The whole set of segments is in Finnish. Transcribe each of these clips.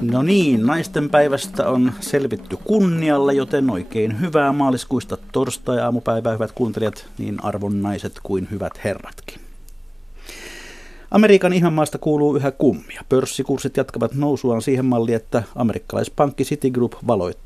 No niin, naisten päivästä on selvitty kunnialla, joten oikein hyvää maaliskuista torstai-aamupäivää, hyvät kuuntelijat, niin arvon naiset kuin hyvät herratkin. Amerikan ihmemaasta kuuluu yhä kummia. Pörssikurssit jatkavat nousuaan siihen malliin, että amerikkalaispankki Citigroup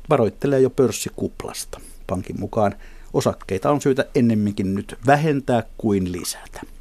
varoittelee jo pörssikuplasta. Pankin mukaan osakkeita on syytä ennemminkin nyt vähentää kuin lisätä.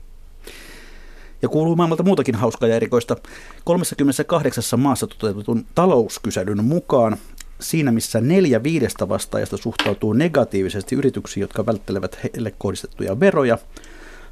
Ja kuuluu maailmalta muutakin hauskaa ja erikoista. 38 maassa toteutetun talouskyselyn mukaan siinä, missä neljä viidestä vastaajasta suhtautuu negatiivisesti yrityksiin, jotka välttelevät heille kohdistettuja veroja,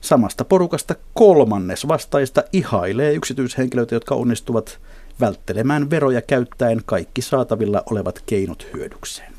samasta porukasta kolmannes vastaajista ihailee yksityishenkilöitä, jotka onnistuvat välttelemään veroja käyttäen kaikki saatavilla olevat keinot hyödykseen.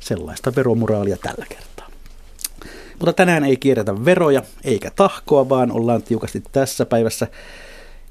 Sellaista veromoraalia tällä kertaa. Mutta tänään ei kierretä veroja eikä tahkoa, vaan ollaan tiukasti tässä päivässä.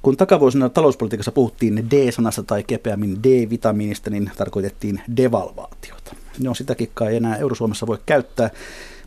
Kun takavuosina talouspolitiikassa puhuttiin D-sanasta tai kepeämmin D-vitamiinista, niin tarkoitettiin devalvaatiota. Ne on sitäkin kai enää Eurosuomessa voi käyttää,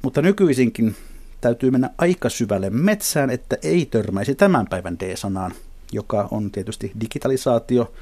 mutta nykyisinkin täytyy mennä aika syvälle metsään, että ei törmäisi tämän päivän D-sanaan, joka on tietysti digitalisaatio,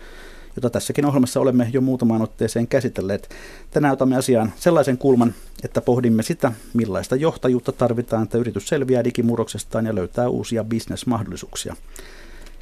jota tässäkin ohjelmassa olemme jo muutamaan otteeseen käsitelleet. Tänään otamme asiaan sellaisen kulman, että pohdimme sitä, millaista johtajuutta tarvitaan, että yritys selviää digimurroksestaan ja löytää uusia bisnesmahdollisuuksia.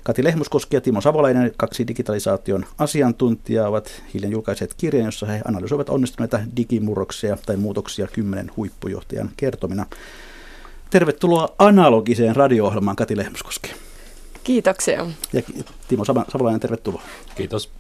Kati Lehmuskoski ja Timo Savolainen, kaksi digitalisaation asiantuntijaa, ovat hiljan julkaiseet kirjan, jossa he analysoivat onnistuneita digimurroksia tai muutoksia kymmenen huippujohtajan kertomina. Tervetuloa analogiseen radio-ohjelmaan Kati Lehmuskoski. Kiitoksia. Ja Timo Savolainen, tervetuloa. Kiitos.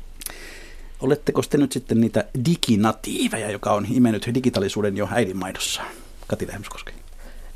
Oletteko te nyt sitten niitä diginatiiveja, joka on imennyt digitaalisuuden jo äidinmaidossa? Kati Lehmskoski.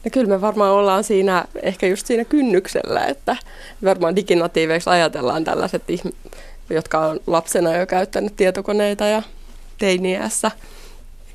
No kyllä me varmaan ollaan siinä, ehkä just siinä kynnyksellä, että varmaan diginatiiveiksi ajatellaan tällaiset ihmiset, jotka on lapsena jo käyttänyt tietokoneita ja teiniässä.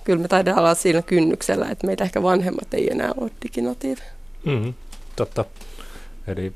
Kyllä me taidaan olla siinä kynnyksellä, että meitä ehkä vanhemmat ei enää ole diginatiiveja. Mm, totta. Eli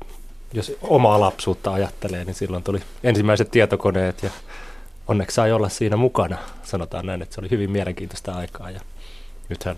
jos omaa lapsuutta ajattelee, niin silloin tuli ensimmäiset tietokoneet ja onneksi sai olla siinä mukana. Sanotaan näin, että se oli hyvin mielenkiintoista aikaa ja nythän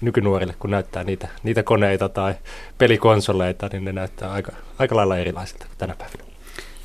nykynuorille, kun näyttää niitä, niitä koneita tai pelikonsoleita, niin ne näyttää aika, aika lailla erilaisilta kuin tänä päivänä.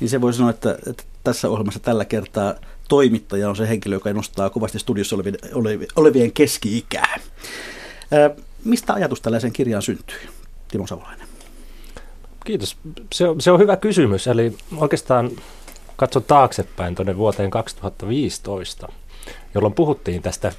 Niin se voi sanoa, että, että tässä ohjelmassa tällä kertaa toimittaja on se henkilö, joka nostaa kovasti studiossa olevien, olevien keski-ikää. mistä ajatus tällaisen kirjaan syntyy, Timo Savolainen? Kiitos. Se on, se on hyvä kysymys. Eli oikeastaan katson taaksepäin tuonne vuoteen 2015, jolloin puhuttiin tästä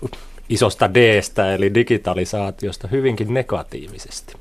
isosta D-stä, eli digitalisaatiosta, hyvinkin negatiivisesti.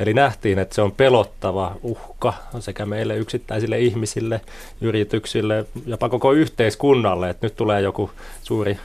Eli nähtiin, että se on pelottava uhka sekä meille yksittäisille ihmisille, yrityksille, jopa koko yhteiskunnalle, että nyt tulee joku suuri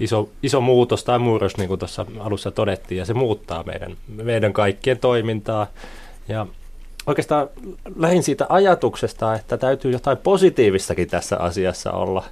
iso, iso muutos tai murros, niin kuin tuossa alussa todettiin, ja se muuttaa meidän, meidän kaikkien toimintaa. Ja oikeastaan lähin siitä ajatuksesta, että täytyy jotain positiivistakin tässä asiassa olla.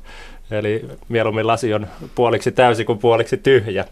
Eli mieluummin lasi on puoliksi täysi kuin puoliksi tyhjä.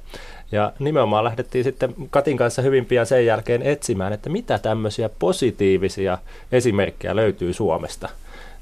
Ja nimenomaan lähdettiin sitten Katin kanssa hyvin pian sen jälkeen etsimään, että mitä tämmöisiä positiivisia esimerkkejä löytyy Suomesta.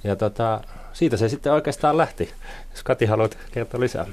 Ja tota, siitä se sitten oikeastaan lähti. Jos Kati haluat kertoa lisää.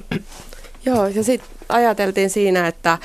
Joo, ja sitten ajateltiin siinä, että,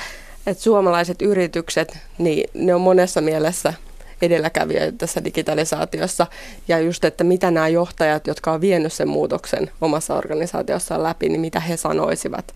että suomalaiset yritykset, niin ne on monessa mielessä edelläkävijöitä tässä digitalisaatiossa ja just, että mitä nämä johtajat, jotka on vienyt sen muutoksen omassa organisaatiossaan läpi, niin mitä he sanoisivat,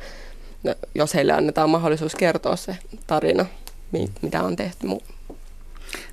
no, jos heille annetaan mahdollisuus kertoa se tarina, mi- mitä on tehty.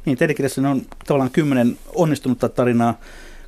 Niin, teidän kirjassa on tavallaan kymmenen onnistunutta tarinaa.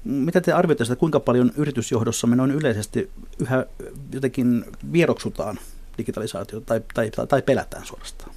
Mitä te arvioitte sitä, kuinka paljon yritysjohdossa me noin yleisesti yhä jotenkin vieroksutaan digitalisaatiota tai, tai, tai, tai pelätään suorastaan?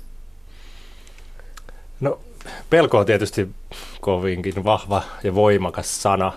No pelko on tietysti kovinkin vahva ja voimakas sana,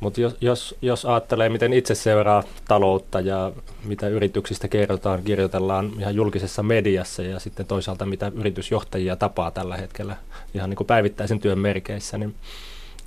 mutta jos, jos, jos ajattelee, miten itse seuraa taloutta ja mitä yrityksistä kerrotaan, kirjoitellaan ihan julkisessa mediassa ja sitten toisaalta mitä yritysjohtajia tapaa tällä hetkellä ihan niin kuin päivittäisen työn merkeissä, niin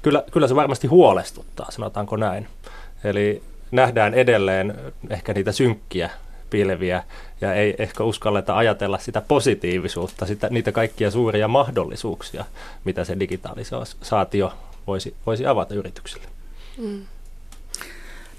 kyllä, kyllä se varmasti huolestuttaa, sanotaanko näin. Eli nähdään edelleen ehkä niitä synkkiä pilviä ja ei ehkä uskalleta ajatella sitä positiivisuutta, sitä, niitä kaikkia suuria mahdollisuuksia, mitä se digitalisaatio voisi, voisi avata yrityksille. Mm.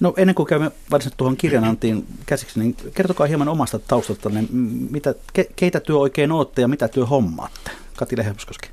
No ennen kuin käymme varsinaisesti tuohon kirjanantiin käsiksi, niin kertokaa hieman omasta taustalta, niin mitä, ke, keitä työ oikein olette ja mitä työ hommaatte? Kati Lehemskoski.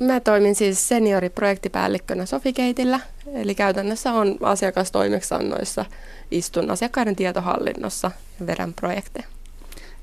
Mä toimin siis senioriprojektipäällikkönä Sofikeitillä, eli käytännössä on asiakastoimeksiannoissa, istun asiakkaiden tietohallinnossa ja vedän projekteja.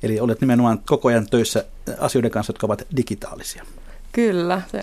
Eli olet nimenomaan koko ajan töissä asioiden kanssa, jotka ovat digitaalisia. Kyllä, se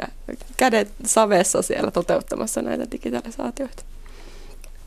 kädet savessa siellä toteuttamassa näitä digitalisaatioita.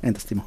Entäs Timo?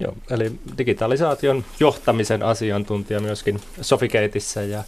Joo, eli digitalisaation johtamisen asiantuntija myöskin Sofikeitissä ja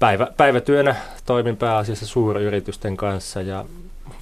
päivä, päivätyönä toimin pääasiassa suuryritysten kanssa ja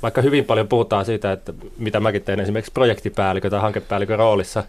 vaikka hyvin paljon puhutaan siitä, että mitä mäkin teen esimerkiksi projektipäällikö tai hankepäällikön roolissa,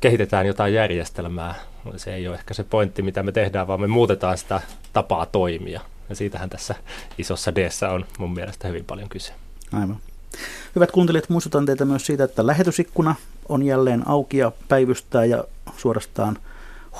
kehitetään jotain järjestelmää. Se ei ole ehkä se pointti, mitä me tehdään, vaan me muutetaan sitä tapaa toimia. Ja siitähän tässä isossa d on mun mielestä hyvin paljon kyse. Aivan. Hyvät kuuntelijat, muistutan teitä myös siitä, että lähetysikkuna on jälleen auki ja päivystää ja suorastaan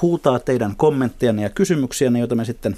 huutaa teidän kommenttejanne ja kysymyksiänne, joita me sitten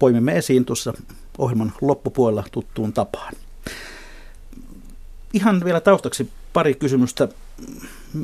poimimme esiin tuossa ohjelman loppupuolella tuttuun tapaan. Ihan vielä taustaksi pari kysymystä.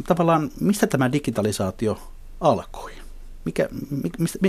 Tavallaan, mistä tämä digitalisaatio alkoi? Mikä,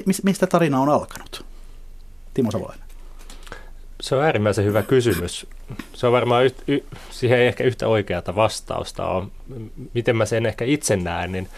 mistä, mistä tarina on alkanut? Timo Savolainen. Se on äärimmäisen hyvä kysymys. Se on varmaan, yht, y, siihen ei ehkä yhtä oikeata vastausta ole. Miten mä sen ehkä itse näen, niin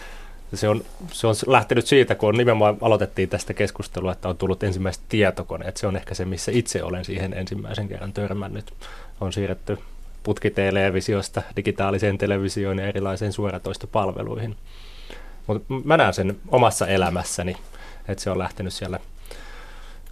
se on, se on lähtenyt siitä, kun nimenomaan aloitettiin tästä keskustelua, että on tullut ensimmäiset tietokoneet. Se on ehkä se, missä itse olen siihen ensimmäisen kerran törmännyt. On siirretty putkitelevisiosta digitaaliseen televisioon ja erilaisiin suoratoistopalveluihin. Mutta mä näen sen omassa elämässäni, että se on lähtenyt siellä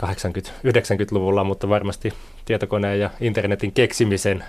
80-90-luvulla, mutta varmasti tietokoneen ja internetin keksimisen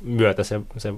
myötä se, se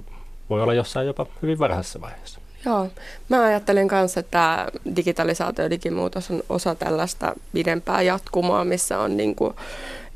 voi olla jossain jopa hyvin varhaisessa vaiheessa. Joo, mä ajattelen myös, että digitalisaatio ja digimuutos on osa tällaista pidempää jatkumoa, missä on niin kuin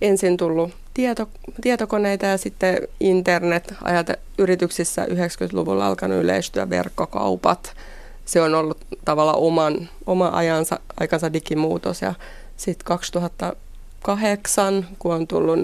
ensin tullut tieto, tietokoneita ja sitten internet. Ajate, yrityksissä 90-luvulla alkanut yleistyä verkkokaupat. Se on ollut tavallaan oman, oma ajansa, aikansa digimuutos ja sitten 2008, kun on tullut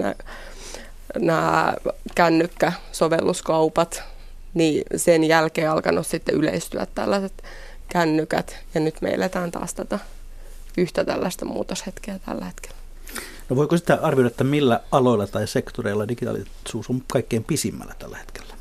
nämä kännykkäsovelluskaupat, niin sen jälkeen alkanut sitten yleistyä tällaiset kännykät. Ja nyt me eletään taas tätä yhtä tällaista muutoshetkeä tällä hetkellä. No voiko sitä arvioida, että millä aloilla tai sektoreilla digitaalisuus on kaikkein pisimmällä tällä hetkellä?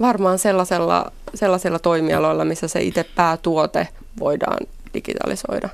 Varmaan sellaisella, sellaisilla toimialoilla, missä se itse päätuote voidaan digitalisoida.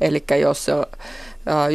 Eli jos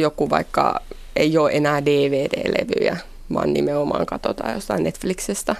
joku vaikka ei ole enää DVD-levyjä, vaan nimenomaan katsotaan jostain Netflixistä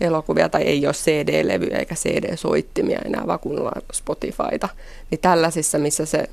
elokuvia tai ei ole CD-levyjä eikä CD-soittimia enää, vaan kuunnellaan Spotifyta. Niin tällaisissa, missä se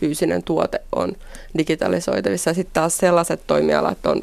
fyysinen tuote on digitalisoitavissa. Sitten taas sellaiset toimialat on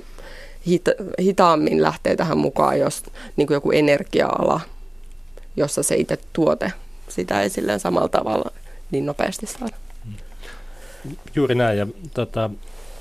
hita- hitaammin lähtee tähän mukaan, jos niin kuin joku energia-ala, jossa se itse tuote sitä ei silleen samalla tavalla niin nopeasti saada. Juuri näin. Ja tota,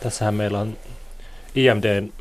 tässähän meillä on IMDn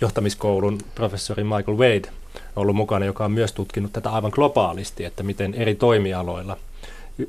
johtamiskoulun professori Michael Wade ollut mukana, joka on myös tutkinut tätä aivan globaalisti, että miten eri toimialoilla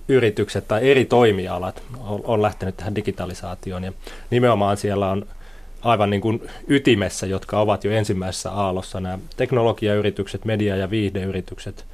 yritykset tai eri toimialat on, on lähtenyt tähän digitalisaatioon. Ja nimenomaan siellä on aivan niin kuin ytimessä, jotka ovat jo ensimmäisessä aallossa nämä teknologiayritykset, media- ja viihdeyritykset,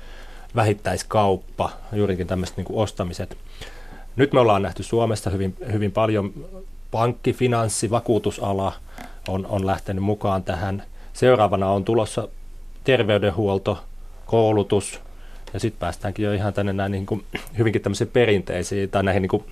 vähittäiskauppa, juurikin tämmöiset niin kuin ostamiset. Nyt me ollaan nähty Suomessa hyvin, hyvin paljon pankki, finanssi, vakuutusala on, on lähtenyt mukaan tähän. Seuraavana on tulossa terveydenhuolto, koulutus ja sitten päästäänkin jo ihan tänne näin niin kuin, hyvinkin tämmöisiin perinteisiin tai näihin niin kuin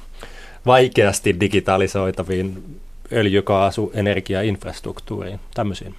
vaikeasti digitalisoitaviin öljykaasu, energia, infrastruktuuriin, tämmöisiin.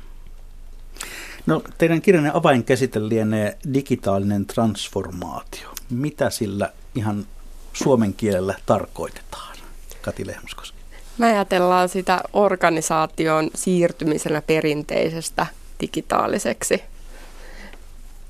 No, teidän kirjanne avainkäsite lienee digitaalinen transformaatio. Mitä sillä ihan suomen kielellä tarkoitetaan? Kati Lehmuskoski. Me ajatellaan sitä organisaation siirtymisenä perinteisestä digitaaliseksi.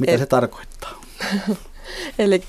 Mitä Et, se tarkoittaa? Eli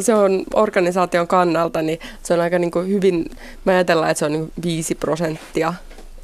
se on organisaation kannalta, niin se on aika niin kuin hyvin, me ajatellaan, että se on niin 5 prosenttia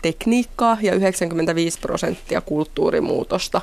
tekniikkaa ja 95 prosenttia kulttuurimuutosta.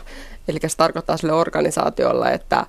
Eli se tarkoittaa sille organisaatiolle, että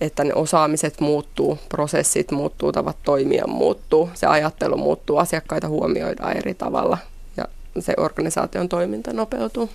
että ne osaamiset muuttuu, prosessit muuttuu, tavat toimia muuttuu, se ajattelu muuttuu, asiakkaita huomioidaan eri tavalla ja se organisaation toiminta nopeutuu.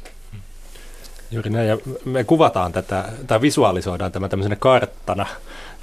Juuri näin, ja me kuvataan tätä, tai visualisoidaan tämä tämmöisenä karttana,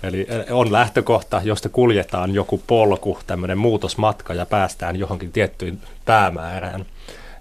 eli on lähtökohta, josta kuljetaan joku polku, tämmöinen muutosmatka ja päästään johonkin tiettyyn päämäärään.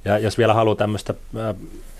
Ja jos vielä haluaa tämmöistä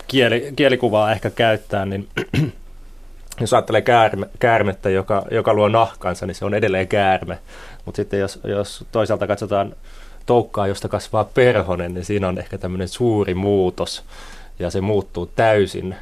kieli, kielikuvaa ehkä käyttää, niin jos ajattelee käärme, käärmettä, joka, joka luo nahkansa, niin se on edelleen käärme. Mutta sitten jos, jos toisaalta katsotaan toukkaa, josta kasvaa perhonen, niin siinä on ehkä tämmöinen suuri muutos. Ja se muuttuu täysin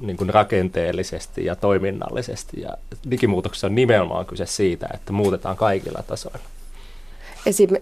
niin kuin rakenteellisesti ja toiminnallisesti. Ja digimuutoksessa on nimenomaan kyse siitä, että muutetaan kaikilla tasoilla.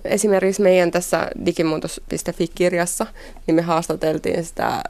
Esimerkiksi meidän tässä digimuutos.fi-kirjassa, niin me haastateltiin sitä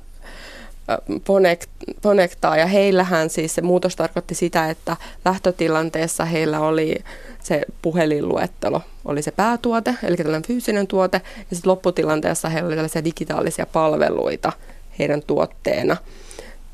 Ponektaa ja heillähän siis se muutos tarkoitti sitä, että lähtötilanteessa heillä oli se puhelinluettelo, oli se päätuote, eli tällainen fyysinen tuote, ja sitten lopputilanteessa heillä oli tällaisia digitaalisia palveluita heidän tuotteena.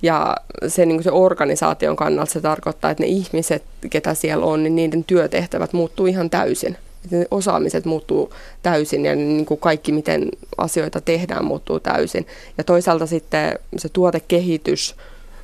Ja se, niin se organisaation kannalta se tarkoittaa, että ne ihmiset, ketä siellä on, niin niiden työtehtävät muuttuu ihan täysin että ne osaamiset muuttuu täysin ja niin kuin kaikki, miten asioita tehdään, muuttuu täysin. Ja toisaalta sitten se tuotekehitys,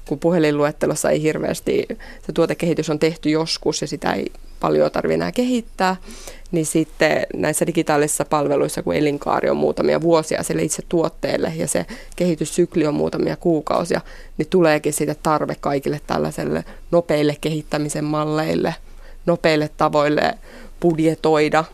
kun puhelinluettelossa ei hirveästi, se tuotekehitys on tehty joskus ja sitä ei paljon tarvitse enää kehittää, niin sitten näissä digitaalisissa palveluissa, kun elinkaari on muutamia vuosia sille itse tuotteelle ja se kehityssykli on muutamia kuukausia, niin tuleekin siitä tarve kaikille tällaiselle nopeille kehittämisen malleille, nopeille tavoille budjetoida.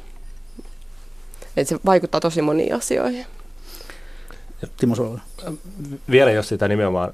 Et se vaikuttaa tosi moniin asioihin. Timo Suola. Vielä jos sitä nimenomaan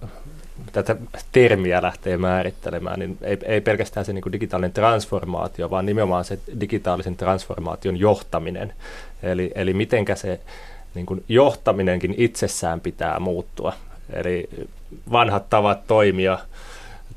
tätä termiä lähtee määrittelemään, niin ei, ei pelkästään se niin kuin digitaalinen transformaatio, vaan nimenomaan se digitaalisen transformaation johtaminen. Eli, eli mitenkä se niin kuin johtaminenkin itsessään pitää muuttua. Eli vanhat tavat toimia,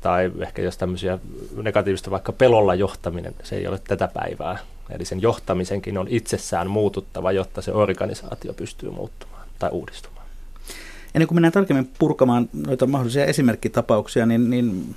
tai ehkä jos tämmöisiä negatiivista vaikka pelolla johtaminen, se ei ole tätä päivää. Eli sen johtamisenkin on itsessään muututtava, jotta se organisaatio pystyy muuttumaan tai uudistumaan. Ennen kuin mennään tarkemmin purkamaan noita mahdollisia esimerkkitapauksia, niin, niin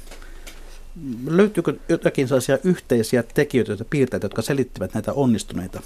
löytyykö jotakin sellaisia yhteisiä tekijöitä ja piirteitä, jotka selittivät näitä onnistuneita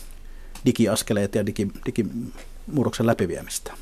digiaskeleita ja digi, digimurroksen läpiviemistä?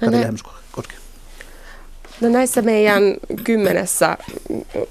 No, Lehmuskoski. No näissä meidän kymmenessä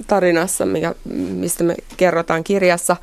tarinassa, mikä, mistä me kerrotaan kirjassa,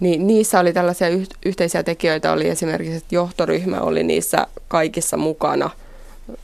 niin niissä oli tällaisia yhteisiä tekijöitä, oli esimerkiksi, että johtoryhmä oli niissä kaikissa mukana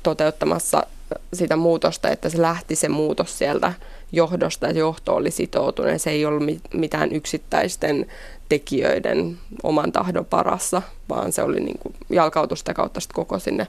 toteuttamassa sitä muutosta, että se lähti se muutos sieltä johdosta, että johto oli sitoutunut. Se ei ollut mitään yksittäisten tekijöiden oman tahdon parassa, vaan se oli niin kuin jalkautusta kautta koko sinne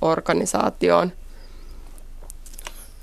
organisaatioon.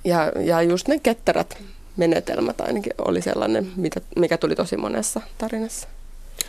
Ja, ja just ne ketterät menetelmät ainakin oli sellainen, mitä, mikä tuli tosi monessa tarinassa.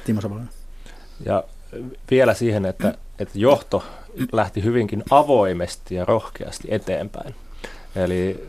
Timo Savolainen. Ja vielä siihen, että, että johto lähti hyvinkin avoimesti ja rohkeasti eteenpäin. Eli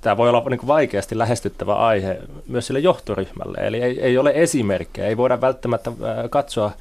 tämä voi olla niin vaikeasti lähestyttävä aihe myös sille johtoryhmälle. Eli ei, ei ole esimerkkejä, ei voida välttämättä katsoa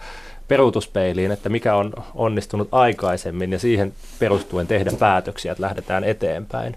peruutuspeiliin, että mikä on onnistunut aikaisemmin ja siihen perustuen tehdä päätöksiä, että lähdetään eteenpäin.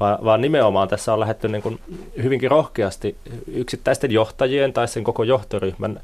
Vaan, vaan nimenomaan tässä on lähdetty niin kuin hyvinkin rohkeasti yksittäisten johtajien tai sen koko johtoryhmän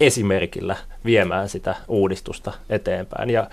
esimerkillä viemään sitä uudistusta eteenpäin ja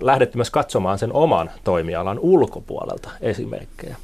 lähdetty myös katsomaan sen oman toimialan ulkopuolelta esimerkkejä.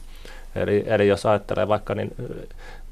Eli, eli jos ajattelee vaikka, niin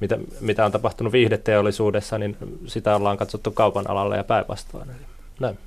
mitä, mitä on tapahtunut viihdeteollisuudessa, niin sitä ollaan katsottu kaupan alalla ja päinvastoin. Näin.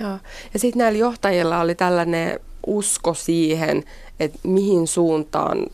Joo. Ja sitten näillä johtajilla oli tällainen usko siihen, että mihin suuntaan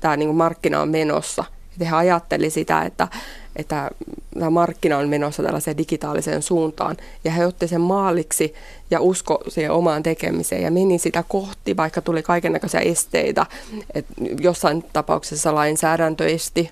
tämä niin markkina on menossa. Että he ajatteli sitä, että, että tämä markkina on menossa tällaiseen digitaaliseen suuntaan. Ja he otti sen maaliksi ja usko siihen omaan tekemiseen ja meni sitä kohti, vaikka tuli kaikenlaisia esteitä. Et jossain tapauksessa lainsäädäntö esti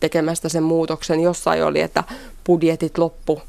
tekemästä sen muutoksen. Jossain oli, että budjetit loppu,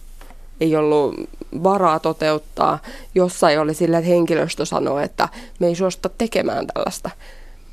ei ollut varaa toteuttaa. Jossain oli sillä, että henkilöstö sanoi, että me ei suosta tekemään tällaista.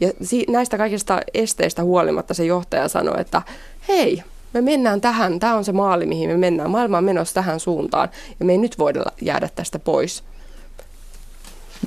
Ja näistä kaikista esteistä huolimatta se johtaja sanoi, että hei, me mennään tähän, tämä on se maali, mihin me mennään. Maailma on menossa tähän suuntaan ja me ei nyt voida jäädä tästä pois.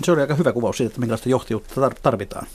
Se oli aika hyvä kuvaus siitä, että minkälaista johtajuutta tarvitaan.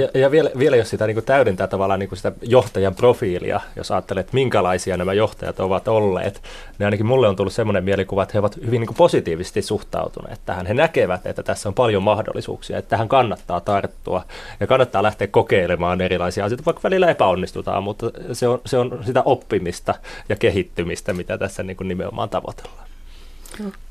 Ja, ja vielä, vielä jos sitä niin kuin täydentää tavallaan niin kuin sitä johtajan profiilia, jos ajattelee, että minkälaisia nämä johtajat ovat olleet, niin ainakin mulle on tullut semmoinen mielikuva, että he ovat hyvin niin kuin positiivisesti suhtautuneet tähän. He näkevät, että tässä on paljon mahdollisuuksia, että tähän kannattaa tarttua ja kannattaa lähteä kokeilemaan erilaisia asioita, vaikka välillä epäonnistutaan, mutta se on, se on sitä oppimista ja kehittymistä, mitä tässä niin kuin nimenomaan tavoitellaan.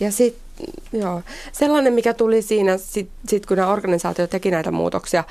Ja sitten joo, sellainen, mikä tuli siinä, sit, sit kun nämä organisaatio teki näitä muutoksia,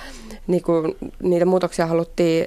niin kun niitä muutoksia haluttiin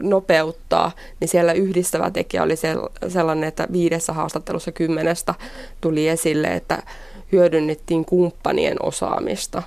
nopeuttaa, niin siellä yhdistävä tekijä oli sellainen, että viidessä haastattelussa kymmenestä tuli esille, että hyödynnettiin kumppanien osaamista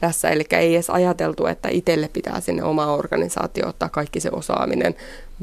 tässä. Eli ei edes ajateltu, että itselle pitää sinne oma organisaatio ottaa kaikki se osaaminen,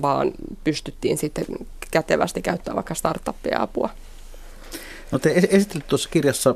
vaan pystyttiin sitten kätevästi käyttämään vaikka startuppia apua. No te esittelit tuossa kirjassa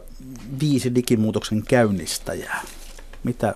viisi digimuutoksen käynnistäjää. Mitä,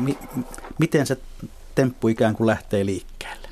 mi, miten se temppu ikään kuin lähtee liikkeelle?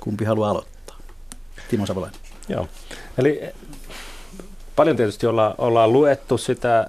Kumpi haluaa aloittaa? Timo Savolainen. Joo, eli paljon tietysti olla, ollaan luettu sitä,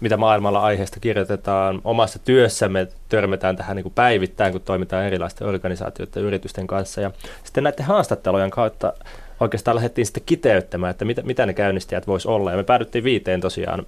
mitä maailmalla aiheesta kirjoitetaan. Omassa työssämme törmätään tähän niin kuin päivittäin, kun toimitaan erilaisten organisaatioiden ja yritysten kanssa. Ja sitten näiden haastattelujen kautta oikeastaan lähdettiin sitten kiteyttämään, että mitä, mitä ne käynnistäjät voisi olla. Ja me päädyttiin viiteen tosiaan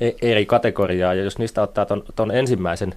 e, eri kategoriaa, ja jos niistä ottaa tuon ensimmäisen,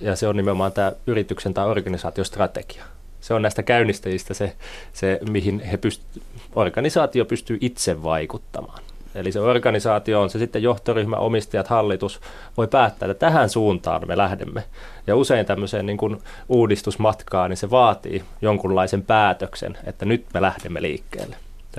ja se on nimenomaan tämä yrityksen tai organisaatiostrategia. Se on näistä käynnistäjistä se, se mihin he pyst- organisaatio pystyy itse vaikuttamaan. Eli se organisaatio on se sitten johtoryhmä, omistajat, hallitus, voi päättää, että tähän suuntaan me lähdemme. Ja usein tämmöiseen niin kuin uudistusmatkaan, niin se vaatii jonkunlaisen päätöksen, että nyt me lähdemme liikkeelle.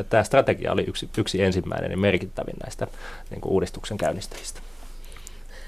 Tämä strategia oli yksi, yksi ensimmäinen ja merkittävin näistä niin kuin uudistuksen käynnistäjistä.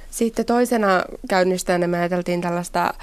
Sitten toisena käynnistäjänä me ajateltiin tällaista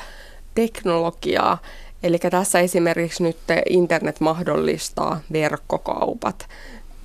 teknologiaa, Eli tässä esimerkiksi nyt internet mahdollistaa verkkokaupat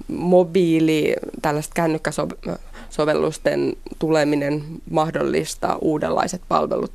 mobiili, tällaiset kännykkäsovellusten tuleminen mahdollistaa uudenlaiset palvelut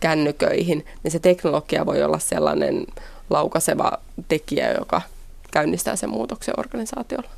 kännyköihin, niin se teknologia voi olla sellainen laukaseva tekijä, joka käynnistää sen muutoksen organisaatiolla.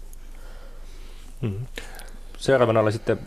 Mm-hmm. Seuraavana oli sitten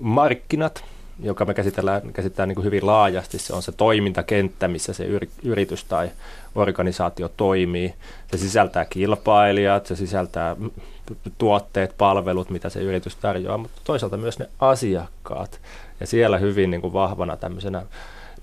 markkinat, joka me käsitellään, käsitellään niin kuin hyvin laajasti. Se on se toimintakenttä, missä se yritys tai organisaatio toimii. Se sisältää kilpailijat, se sisältää tuotteet, palvelut, mitä se yritys tarjoaa, mutta toisaalta myös ne asiakkaat. Ja siellä hyvin niin kuin vahvana tämmöisenä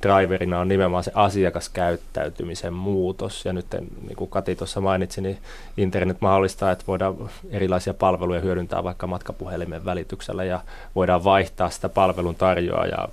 driverina on nimenomaan se asiakaskäyttäytymisen muutos. Ja nyt, niin kuin Kati tuossa mainitsi, niin internet mahdollistaa, että voidaan erilaisia palveluja hyödyntää vaikka matkapuhelimen välityksellä ja voidaan vaihtaa sitä palvelun tarjoajaa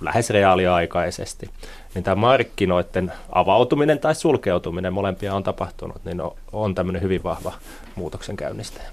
lähes reaaliaikaisesti. Niin tämä markkinoiden avautuminen tai sulkeutuminen, molempia on tapahtunut, niin on tämmöinen hyvin vahva muutoksen käynnistäjä.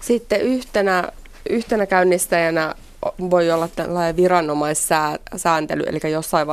Sitten yhtenä, yhtenä käynnistäjänä voi olla tällainen viranomaissääntely, eli jossain,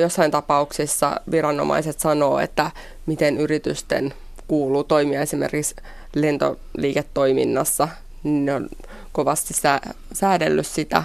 jossain tapauksissa viranomaiset sanoo, että miten yritysten kuuluu toimia esimerkiksi lentoliiketoiminnassa, ne on kovasti sää, säädellyt sitä,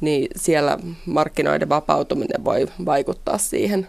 niin siellä markkinoiden vapautuminen voi vaikuttaa siihen,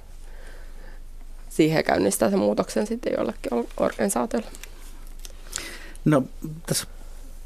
siihen käynnistää sen muutoksen sitten jollekin organisaatiolle. No tässä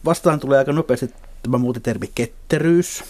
vastaan tulee aika nopeasti tämä muutin termi ketteryys.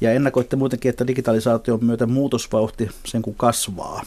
Ja ennakoitte muutenkin, että digitalisaation myötä muutosvauhti sen kun kasvaa.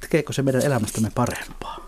Tekeekö se meidän elämästämme parempaa?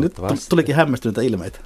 Nyt tulikin hämmästyneitä ilmeitä.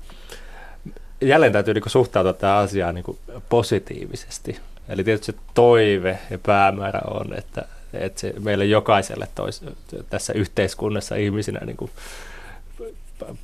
Jälleen täytyy niin suhtautua tähän asiaan niin positiivisesti. Eli tietysti se toive ja päämäärä on, että, että se meille jokaiselle tois, tässä yhteiskunnassa ihmisinä niin kuin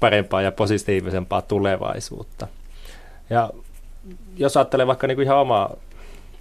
parempaa ja positiivisempaa tulevaisuutta. Ja jos ajattelee vaikka niin kuin ihan omaa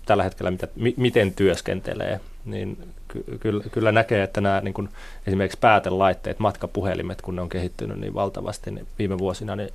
tällä hetkellä, mitä, mi, miten työskentelee, niin ky, kyllä, kyllä näkee, että nämä niin kuin esimerkiksi päätelaitteet, matkapuhelimet, kun ne on kehittynyt niin valtavasti niin viime vuosina, niin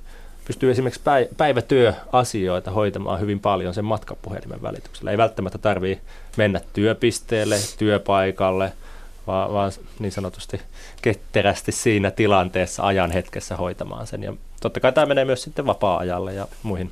pystyy esimerkiksi päivätyöasioita hoitamaan hyvin paljon sen matkapuhelimen välityksellä. Ei välttämättä tarvitse mennä työpisteelle, työpaikalle – vaan, vaan niin sanotusti ketterästi siinä tilanteessa ajan hetkessä hoitamaan sen. Ja totta kai tämä menee myös sitten vapaa-ajalle ja muihin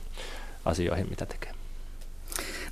asioihin, mitä tekee.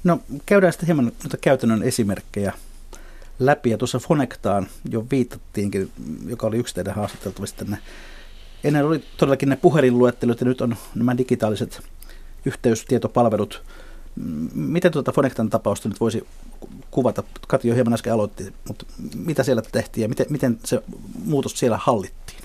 No käydään sitten hieman noita käytännön esimerkkejä läpi. Ja tuossa Fonectaan jo viitattiinkin, joka oli yksi teidän haastatteltavista. Ennen oli todellakin ne puhelinluettelut ja nyt on nämä digitaaliset yhteystietopalvelut. Miten tuota Fonectan tapausta nyt voisi kuvata? Kati jo hieman äsken aloitti, mutta mitä siellä tehtiin ja miten, miten se muutos siellä hallittiin?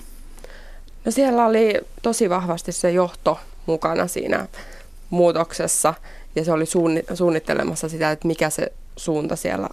No siellä oli tosi vahvasti se johto mukana siinä muutoksessa ja se oli suunnittelemassa sitä, että mikä se suunta siellä,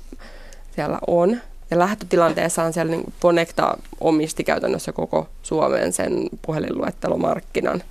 siellä on. Ja lähtötilanteessa on siellä niin Fonecta omisti käytännössä koko Suomen sen puhelinluettelomarkkinan.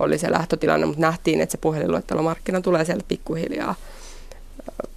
Oli se lähtötilanne, mutta nähtiin, että se puhelinluettelomarkkina tulee sieltä pikkuhiljaa,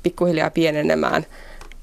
pikkuhiljaa pienenemään,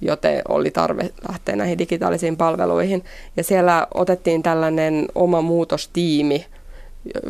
joten oli tarve lähteä näihin digitaalisiin palveluihin. Ja siellä otettiin tällainen oma muutostiimi,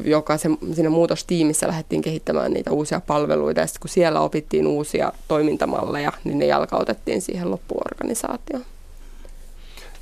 joka se, siinä muutostiimissä lähdettiin kehittämään niitä uusia palveluita. Ja sitten kun siellä opittiin uusia toimintamalleja, niin ne jalkautettiin siihen loppuorganisaatioon.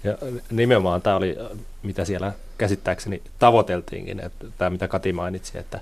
Ja nimenomaan tämä oli, mitä siellä käsittääkseni tavoiteltiinkin, että tämä mitä Kati mainitsi, että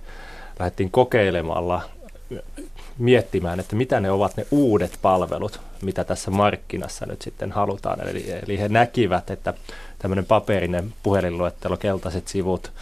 lähdettiin kokeilemalla miettimään, että mitä ne ovat ne uudet palvelut, mitä tässä markkinassa nyt sitten halutaan. Eli, eli he näkivät, että tämmöinen paperinen puhelinluettelo, keltaiset sivut,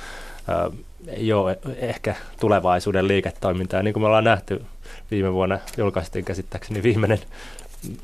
ei ole ehkä tulevaisuuden liiketoimintaa. Niin kuin me ollaan nähty viime vuonna, julkaistiin käsittääkseni viimeinen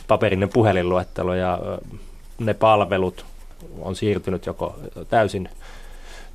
paperinen puhelinluettelo ja ne palvelut on siirtynyt joko täysin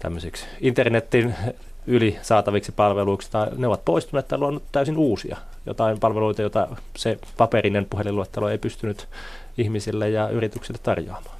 tämmöisiksi internetin yli saataviksi palveluiksi, tai ne ovat poistuneet tai luonut täysin uusia jotain palveluita, joita se paperinen puhelinluettelo ei pystynyt ihmisille ja yrityksille tarjoamaan.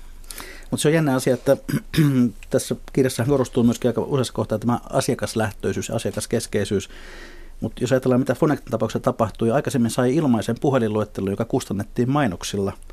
Mutta se on jännä asia, että tässä kirjassa korostuu myöskin aika useassa kohtaa tämä asiakaslähtöisyys ja asiakaskeskeisyys. Mutta jos ajatellaan, mitä Fonectin tapauksessa tapahtui, aikaisemmin sai ilmaisen puhelinluettelon, joka kustannettiin mainoksilla –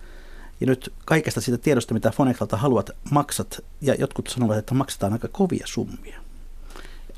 ja nyt kaikesta siitä tiedosta, mitä Fonectalta haluat, maksat, ja jotkut sanovat, että maksetaan aika kovia summia.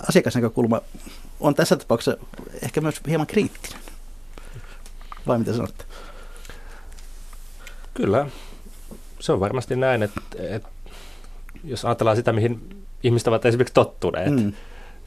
Asiakasnäkökulma on tässä tapauksessa ehkä myös hieman kriittinen. Vai mitä sanotte? Kyllä, se on varmasti näin, että, että jos ajatellaan sitä, mihin ihmiset ovat esimerkiksi tottuneet, mm.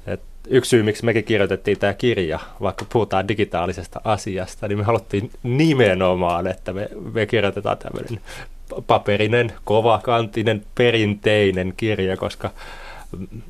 Että yksi syy, miksi mekin kirjoitettiin tämä kirja, vaikka puhutaan digitaalisesta asiasta, niin me haluttiin nimenomaan, että me, me kirjoitetaan tämmöinen paperinen, kovakantinen, perinteinen kirja, koska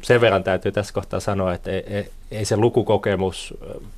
sen verran täytyy tässä kohtaa sanoa, että ei, ei, ei se lukukokemus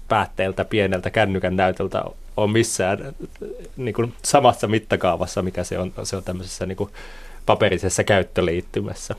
päätteeltä pieneltä kännykän näytöltä ole missään niin kuin samassa mittakaavassa, mikä se on, se on tämmöisessä niin kuin paperisessa käyttöliittymässä.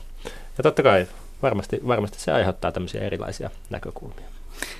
Ja totta kai varmasti, varmasti se aiheuttaa tämmöisiä erilaisia näkökulmia.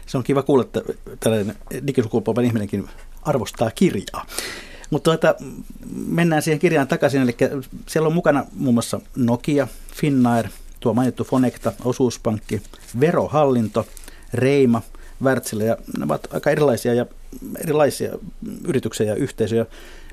Se on kiva kuulla, että tällainen digisukupolven ihminenkin arvostaa kirjaa. Mutta tuota, mennään siihen kirjaan takaisin. Eli siellä on mukana muun muassa Nokia, Finnair, tuo mainittu Fonecta, Osuuspankki, Verohallinto, Reima, Wärtsilä. Ja ne ovat aika erilaisia ja erilaisia yrityksiä ja yhteisöjä.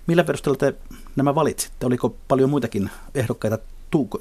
Millä perusteella te nämä valitsitte? Oliko paljon muitakin ehdokkaita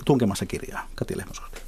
tunkemassa kirjaa, Kati Lehmosalti?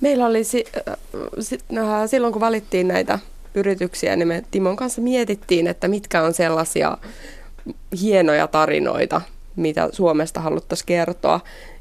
Meillä oli si- äh, silloin, kun valittiin näitä yrityksiä, niin me Timon kanssa mietittiin, että mitkä on sellaisia hienoja tarinoita, mitä Suomesta haluttaisiin kertoa.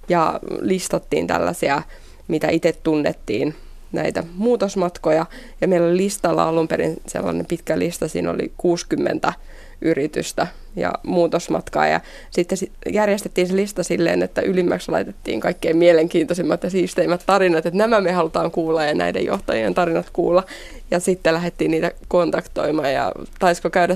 Ja listattiin tällaisia, mitä itse tunnettiin, näitä muutosmatkoja. Ja meillä oli listalla alun perin sellainen pitkä lista, siinä oli 60 yritystä ja muutosmatkaa. Ja sitten järjestettiin se lista silleen, että ylimmäksi laitettiin kaikkein mielenkiintoisimmat ja siisteimmät tarinat, että nämä me halutaan kuulla ja näiden johtajien tarinat kuulla. Ja sitten lähdettiin niitä kontaktoimaan ja taisiko käydä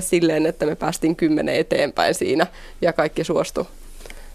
silleen, että me päästiin kymmenen eteenpäin siinä ja kaikki suostu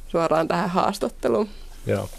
suoraan tähän haastatteluun. Joo,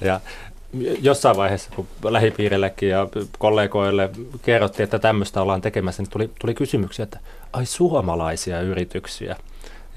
ja jossain vaiheessa, kun lähipiirillekin ja kollegoille kerrottiin, että tämmöistä ollaan tekemässä, niin tuli, tuli kysymyksiä, että ai suomalaisia yrityksiä.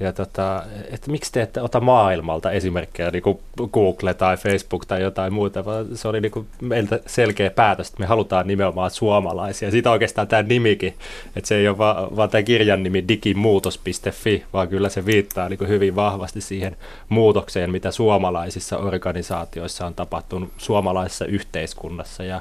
Ja tota, että miksi te ette ota maailmalta esimerkkejä, niin kuin Google tai Facebook tai jotain muuta, vaan se oli niin kuin meiltä selkeä päätös, että me halutaan nimenomaan suomalaisia. Siitä oikeastaan tämä nimikin, että se ei ole vaan, vaan tämä kirjan nimi digimuutos.fi, vaan kyllä se viittaa niin kuin hyvin vahvasti siihen muutokseen, mitä suomalaisissa organisaatioissa on tapahtunut suomalaisessa yhteiskunnassa ja,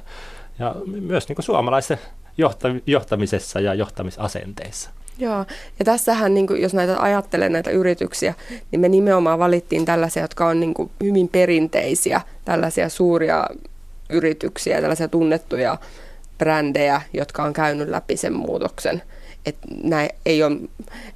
ja myös niin kuin suomalaisessa johtamisessa ja johtamisasenteissa. Joo, ja tässähän, niin kuin, jos näitä ajattelee näitä yrityksiä, niin me nimenomaan valittiin tällaisia, jotka on niin kuin, hyvin perinteisiä, tällaisia suuria yrityksiä, tällaisia tunnettuja brändejä, jotka on käynyt läpi sen muutoksen. Että ei ole,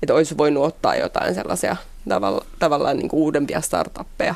että olisi voinut ottaa jotain sellaisia tavalla, tavallaan niin kuin uudempia startuppeja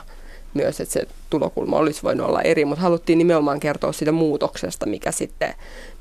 myös, että se tulokulma olisi voinut olla eri, mutta haluttiin nimenomaan kertoa siitä muutoksesta, mikä sitten,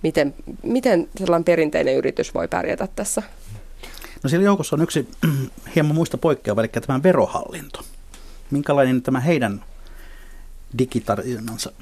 miten, miten sellainen perinteinen yritys voi pärjätä tässä No siellä joukossa on yksi hieman muista poikkeava, eli tämä verohallinto. Minkälainen tämä heidän digitarinansa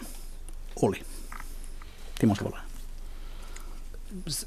oli? Timo Savolainen.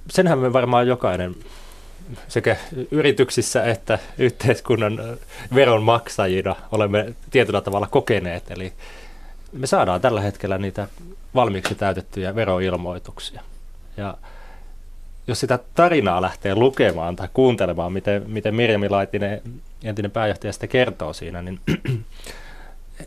Senhän me varmaan jokainen sekä yrityksissä että yhteiskunnan veronmaksajina olemme tietyllä tavalla kokeneet. Eli me saadaan tällä hetkellä niitä valmiiksi täytettyjä veroilmoituksia. Ja jos sitä tarinaa lähtee lukemaan tai kuuntelemaan, miten, miten Mirjami Laitinen, entinen pääjohtaja, sitä kertoo siinä, niin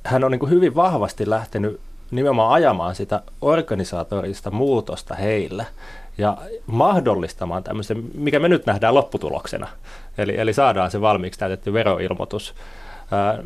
hän on niin hyvin vahvasti lähtenyt nimenomaan ajamaan sitä organisaatorista muutosta heillä ja mahdollistamaan tämmöisen, mikä me nyt nähdään lopputuloksena. Eli, eli saadaan se valmiiksi täytetty veroilmoitus. Ää,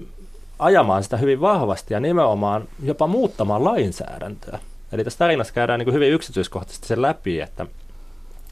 ajamaan sitä hyvin vahvasti ja nimenomaan jopa muuttamaan lainsäädäntöä. Eli tässä tarinassa käydään niin hyvin yksityiskohtaisesti sen läpi, että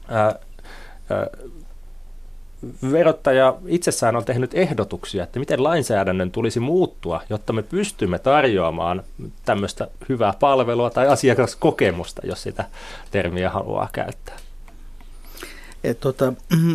ää, ää, verottaja itsessään on tehnyt ehdotuksia, että miten lainsäädännön tulisi muuttua, jotta me pystymme tarjoamaan tämmöistä hyvää palvelua tai asiakaskokemusta, jos sitä termiä haluaa käyttää. Et, tota,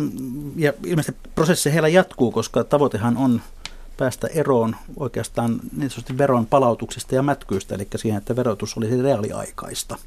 ja ilmeisesti prosessi heillä jatkuu, koska tavoitehan on päästä eroon oikeastaan niin sanotusti veron palautuksista ja mätkyistä, eli siihen, että verotus olisi reaaliaikaista.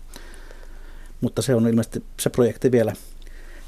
Mutta se on ilmeisesti se projekti vielä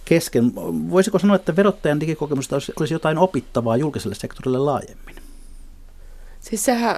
kesken. Voisiko sanoa, että verottajan digikokemusta olisi jotain opittavaa julkiselle sektorille laajemmin? Siis sehän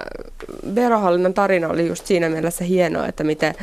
verohallinnon tarina oli just siinä mielessä hienoa, että miten,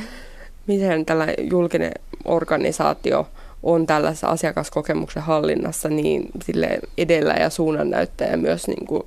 miten tällä julkinen organisaatio on tällaisessa asiakaskokemuksen hallinnassa niin sille edellä ja suunnannäyttäjä myös niin kuin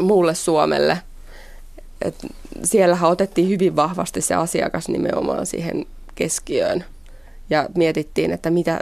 muulle Suomelle. Et siellähän otettiin hyvin vahvasti se asiakas nimenomaan siihen keskiöön ja mietittiin, että mitä,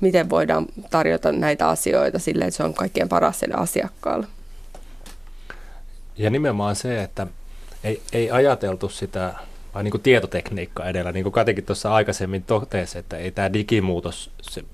miten voidaan tarjota näitä asioita sille, että se on kaikkein paras sille asiakkaalle. Ja nimenomaan se, että ei, ei ajateltu sitä vai niin kuin tietotekniikka edellä, niin kuin Katikin tuossa aikaisemmin totesi, että ei tämä digimuutos, se,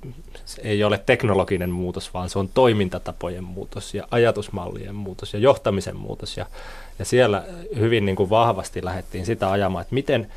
se ei ole teknologinen muutos, vaan se on toimintatapojen muutos ja ajatusmallien muutos ja johtamisen muutos. Ja, ja siellä hyvin niin kuin vahvasti lähdettiin sitä ajamaan, että miten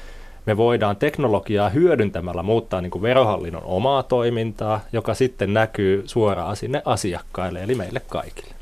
me voidaan teknologiaa hyödyntämällä muuttaa niin kuin verohallinnon omaa toimintaa, joka sitten näkyy suoraan sinne asiakkaille, eli meille kaikille.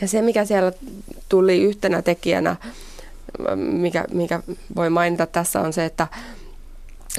Ja se, mikä siellä tuli yhtenä tekijänä, mikä, mikä voi mainita tässä, on se, että,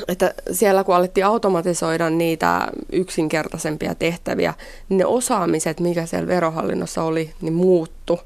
että siellä kun alettiin automatisoida niitä yksinkertaisempia tehtäviä, niin ne osaamiset, mikä siellä verohallinnossa oli, niin muuttu.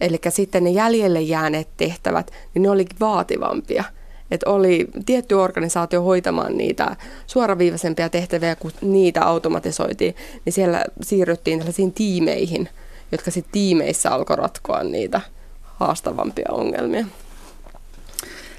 Eli sitten ne jäljelle jääneet tehtävät, niin ne olikin vaativampia – että oli tietty organisaatio hoitamaan niitä suoraviivaisempia tehtäviä, kun niitä automatisoitiin, niin siellä siirryttiin tällaisiin tiimeihin, jotka sitten tiimeissä alkoi ratkoa niitä haastavampia ongelmia.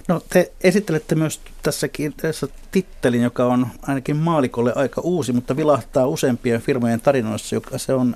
No te esittelette myös tässä kirjassa tittelin, joka on ainakin maalikolle aika uusi, mutta vilahtaa useimpien firmojen tarinoissa, joka se on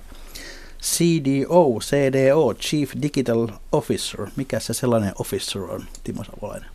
CDO, CDO, Chief Digital Officer. Mikä se sellainen officer on, Timo Savolainen?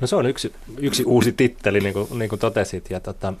No se on yksi, yksi uusi titteli, niin kuin, niin kuin totesit, ja tota,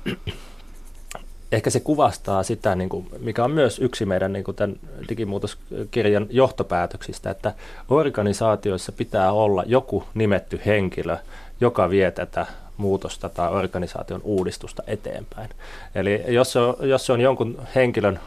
ehkä se kuvastaa sitä, niin kuin, mikä on myös yksi meidän niin kuin tämän digimuutoskirjan johtopäätöksistä, että organisaatioissa pitää olla joku nimetty henkilö, joka vie tätä muutosta tai organisaation uudistusta eteenpäin. Eli jos se on, jos se on jonkun henkilön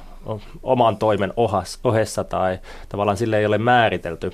oman toimen ohessa tai tavallaan sille ei ole määritelty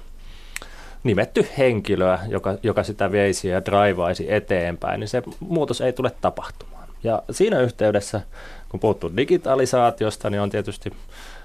nimetty henkilöä, joka, joka sitä veisi ja draivaisi eteenpäin, niin se muutos ei tule tapahtumaan. Ja siinä yhteydessä, kun puhuttu digitalisaatiosta, niin on tietysti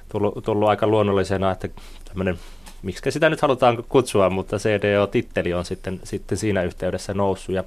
tullut, tullut aika luonnollisena, että tämmöinen, miksi sitä nyt halutaan kutsua, mutta CDO-titteli on sitten, sitten siinä yhteydessä noussut. Ja,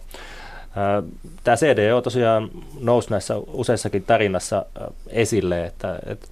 Tämä CDO tosiaan nousi näissä useissakin tarinassa esille, että, että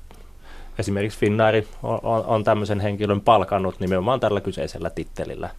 esimerkiksi Finnairi on, on, on tämmöisen henkilön palkannut nimenomaan tällä kyseisellä tittelillä.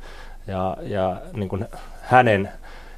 Ja, ja niin kuin hänen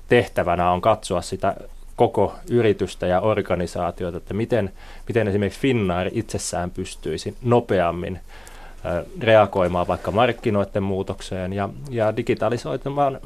tehtävänä on katsoa sitä koko yritystä ja organisaatiota, että miten, miten esimerkiksi Finnair itsessään pystyisi nopeammin reagoimaan vaikka markkinoiden muutokseen ja, ja digitalisoitumaan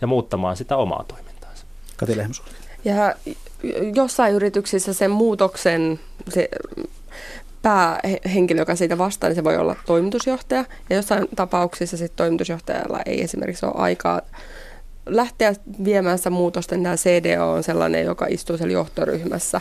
ja muuttamaan sitä omaa toimintaansa. Kati Ja jossain yrityksissä sen muutoksen, se päähenkilö, joka siitä vastaa, niin se voi olla toimitusjohtaja. Ja jossain tapauksissa sitten toimitusjohtajalla ei esimerkiksi ole aikaa lähteä viemään sitä muutosta, niin tämä CDO on sellainen, joka istuu siellä johtoryhmässä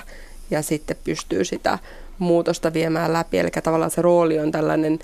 ja sitten pystyy sitä muutosta viemään läpi. Eli tavallaan se rooli on tällainen,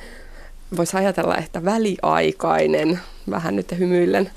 voisi ajatella, että väliaikainen, vähän nyt hymyillen,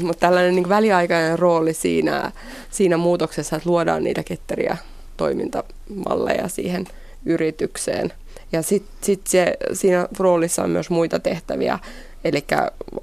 mutta tällainen niin väliaikainen rooli siinä, siinä muutoksessa, että luodaan niitä ketteriä toimintamalleja siihen yritykseen. Ja sitten sit se, siinä roolissa on myös muita tehtäviä, eli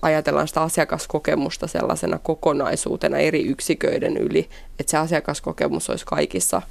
ajatellaan sitä asiakaskokemusta sellaisena kokonaisuutena eri yksiköiden yli, että se asiakaskokemus olisi kaikissa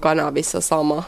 kanavissa sama.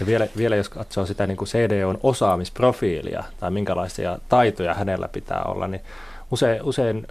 Ja vielä, vielä jos katsoo sitä niin kuin CDOn osaamisprofiilia tai minkälaisia taitoja hänellä pitää olla, niin usein, usein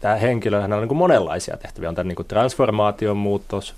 tämä henkilö, hänellä on niin kuin monenlaisia tehtäviä. On tämä niin transformaation muutos,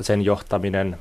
sen johtaminen,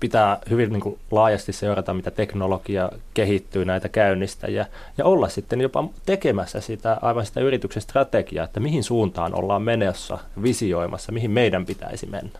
pitää hyvin niin kuin laajasti seurata, mitä teknologia kehittyy näitä käynnistäjiä ja olla sitten jopa tekemässä sitä aivan sitä yrityksen strategiaa, että mihin suuntaan ollaan menossa, visioimassa, mihin meidän pitäisi mennä.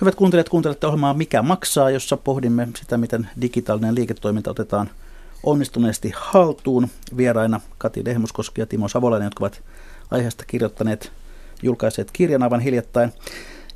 Hyvät kuuntelijat, kuuntelette ohjelmaa Mikä maksaa, jossa pohdimme sitä, miten digitaalinen liiketoiminta otetaan onnistuneesti haltuun. Vieraina Kati Lehmuskoski ja Timo Savolainen, jotka ovat aiheesta kirjoittaneet, julkaiseet kirjan aivan hiljattain.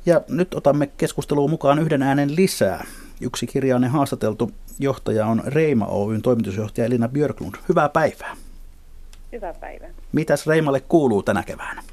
Ja nyt otamme keskusteluun mukaan yhden äänen lisää. Yksi kirjainen haastateltu johtaja on Reima Oyn toimitusjohtaja Elina Björklund. Hyvää päivää. Hyvää päivää. Mitäs Reimalle kuuluu tänä keväänä?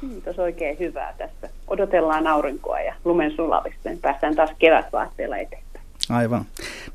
Kiitos, oikein hyvää tässä. Odotellaan aurinkoa ja lumen sulavista, niin päästään taas kevätvaatteella eteenpäin. Aivan.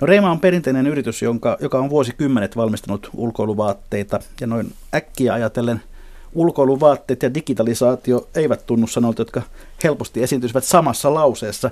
No Reima on perinteinen yritys, jonka, joka on vuosikymmenet valmistanut ulkoiluvaatteita ja noin äkkiä ajatellen – ulkoiluvaatteet ja digitalisaatio eivät tunnu sanolta, jotka helposti esiintyisivät samassa lauseessa.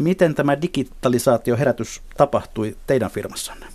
Miten tämä digitalisaatio-herätys tapahtui teidän firmassanne?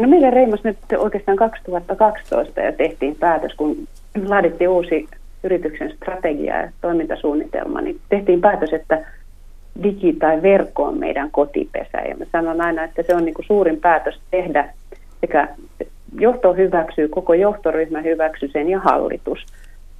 No meillä reimas nyt oikeastaan 2012 ja tehtiin päätös, kun laadittiin uusi yrityksen strategia ja toimintasuunnitelma, niin tehtiin päätös, että digi tai verkko on meidän kotipesä. Ja mä sanon aina, että se on niin kuin suurin päätös tehdä sekä johto hyväksyy, koko johtoryhmä hyväksyy sen ja hallitus.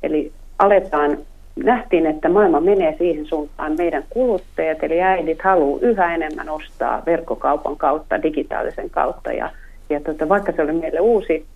Eli aletaan, nähtiin, että maailma menee siihen suuntaan. Meidän kuluttajat eli äidit haluaa yhä enemmän ostaa verkkokaupan kautta, digitaalisen kautta. Ja, ja tota, vaikka se oli meille uusi,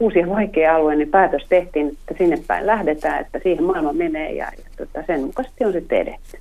uusi ja vaikea alue, niin päätös tehtiin, että sinne päin lähdetään, että siihen maailma menee ja, ja tota, sen mukaisesti on sitten edetty.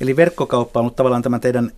Eli verkkokauppa on ollut tavallaan tämä teidän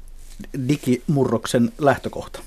digimurroksen lähtökohta.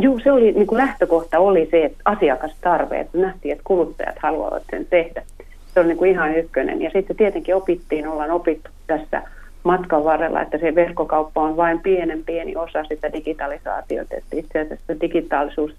Joo, se oli, niin kuin lähtökohta oli se, että asiakastarve, että nähtiin, että kuluttajat haluavat sen tehdä. Se oli niin kuin ihan ykkönen. Ja sitten tietenkin opittiin, ollaan opittu tässä matkan varrella, että se verkkokauppa on vain pienen pieni osa sitä digitalisaatiota. Että itse asiassa digitaalisuus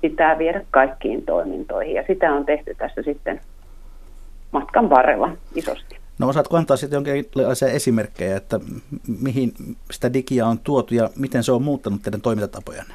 pitää viedä kaikkiin toimintoihin ja sitä on tehty tässä sitten matkan varrella isosti. No osaatko antaa sitten jonkinlaisia esimerkkejä, että mihin sitä digia on tuotu ja miten se on muuttanut teidän toimintatapojanne?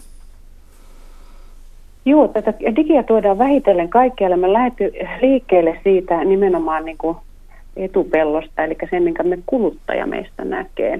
Joo, tätä digiä tuodaan vähitellen kaikkialle. Me lähdetty liikkeelle siitä nimenomaan niin kuin etupellosta, eli sen, minkä me kuluttaja meistä näkee.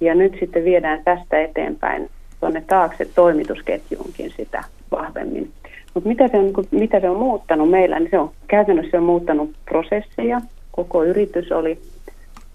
Ja nyt sitten viedään tästä eteenpäin tuonne taakse toimitusketjuunkin sitä vahvemmin. Mutta mitä, se on, niin mitä se on muuttanut meillä, niin se on käytännössä on muuttanut prosesseja. Koko yritys oli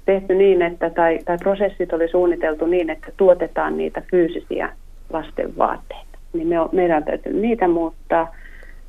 tehty niin, että, tai, tai prosessit oli suunniteltu niin, että tuotetaan niitä fyysisiä lasten vaatteita niin me, meidän täytyy niitä muuttaa.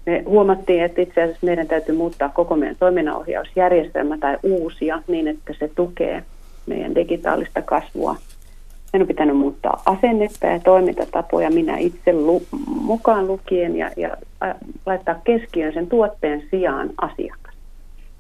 Me huomattiin, että itse asiassa meidän täytyy muuttaa koko meidän toiminnanohjausjärjestelmä tai uusia niin, että se tukee meidän digitaalista kasvua. Meidän on pitänyt muuttaa asennetta ja toimintatapoja minä itse lu- mukaan lukien ja, ja laittaa keskiön sen tuotteen sijaan asiakas.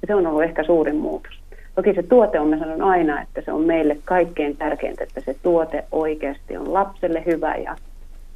Ja se on ollut ehkä suurin muutos. Toki se tuote on, mä sanon aina, että se on meille kaikkein tärkeintä, että se tuote oikeasti on lapselle hyvä ja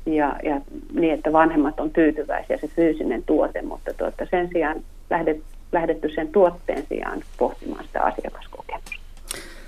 ja, ja niin, että vanhemmat on tyytyväisiä se fyysinen tuote, mutta tuota, sen sijaan lähdet, lähdetty sen tuotteen sijaan pohtimaan sitä asiakaskokemusta.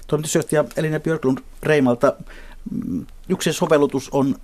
Toimitusjohtaja Elina Björklund Reimalta, mm, yksi sovellutus on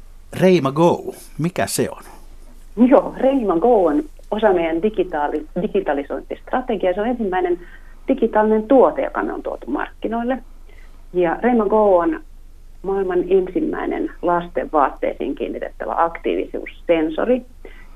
Reima Go. Mikä se on? Joo, Reima Go on osa meidän digitaali, digitalisointistrategiaa. Se on ensimmäinen digitaalinen tuote, joka me on tuotu markkinoille. Ja Reima Go on maailman ensimmäinen lasten vaatteisiin kiinnitettävä aktiivisuussensori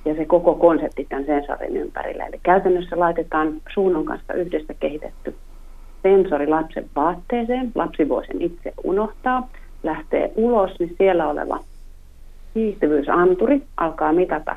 ja se koko konsepti tämän sensorin ympärillä. Eli käytännössä laitetaan suunnan kanssa yhdessä kehitetty sensori lapsen vaatteeseen. Lapsi voi sen itse unohtaa, lähtee ulos, niin siellä oleva kiihtyvyysanturi alkaa mitata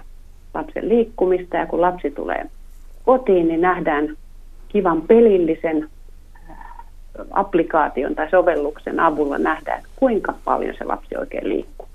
lapsen liikkumista ja kun lapsi tulee kotiin, niin nähdään kivan pelillisen applikaation tai sovelluksen avulla nähdä, että kuinka paljon se lapsi oikein liikkuu.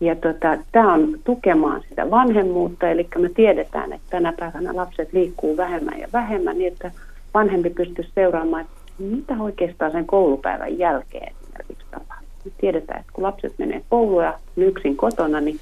Ja tota, tämä on tukemaan sitä vanhemmuutta, eli me tiedetään, että tänä päivänä lapset liikkuu vähemmän ja vähemmän, niin että vanhempi pystyisi seuraamaan, että mitä oikeastaan sen koulupäivän jälkeen esimerkiksi tapahtuu. Me tiedetään, että kun lapset menee kouluun ja yksin kotona, niin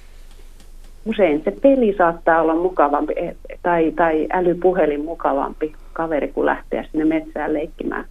usein se peli saattaa olla mukavampi eh, tai, tai älypuhelin mukavampi kaveri, kun lähteä sinne metsään leikkimään,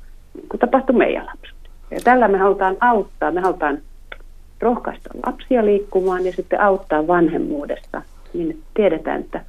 kuin tapahtui meidän lapsuudessa. Ja tällä me halutaan auttaa, me halutaan rohkaista lapsia liikkumaan ja sitten auttaa vanhemmuudessa, niin tiedetään, että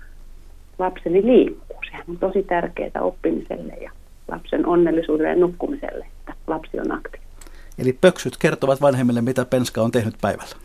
lapseni liikkuu. Sehän on tosi tärkeää oppimiselle ja lapsen onnellisuudelle ja nukkumiselle, että lapsi on aktiivinen. Eli pöksyt kertovat vanhemmille, mitä penska on tehnyt päivällä.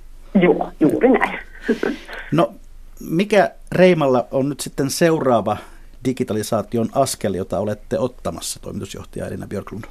Joo, juuri näin. No, mikä Reimalla on nyt sitten seuraava digitalisaation askel, jota olette ottamassa, toimitusjohtaja Elina Björklund?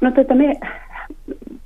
No tota, me,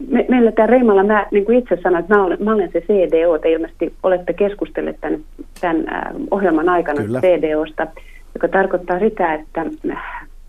me, meillä tämä Reimalla, mä niin kuin itse sanoin, että mä olen, mä olen se CDO, te ilmeisesti olette keskustelleet tämän, tämän äh, ohjelman aikana Kyllä. CDOsta, joka tarkoittaa sitä, että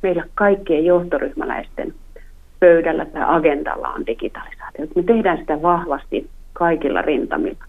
meillä kaikkien johtoryhmäläisten pöydällä tai agendalla on digitalisaatio. Me tehdään sitä vahvasti kaikilla rintamilla.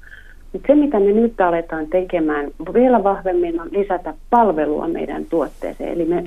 Mutta se, mitä me nyt aletaan tekemään vielä vahvemmin, on lisätä palvelua meidän tuotteeseen. Eli me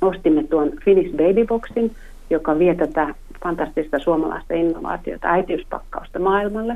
ostimme tuon Finnish Baby Boxin, joka vie tätä fantastista suomalaista innovaatiota, äitiyspakkausta maailmalle.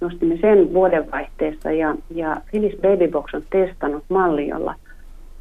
Nostimme sen vuodenvaihteessa ja, ja Finnish Baby Box on testannut malli, jolla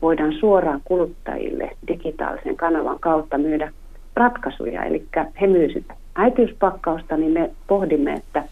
voidaan suoraan kuluttajille digitaalisen kanavan kautta myydä ratkaisuja. Eli he sitä äitiyspakkausta, niin me pohdimme, että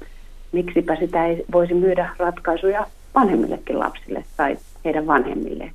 miksipä sitä ei voisi myydä ratkaisuja vanhemmillekin lapsille tai heidän vanhemmilleen.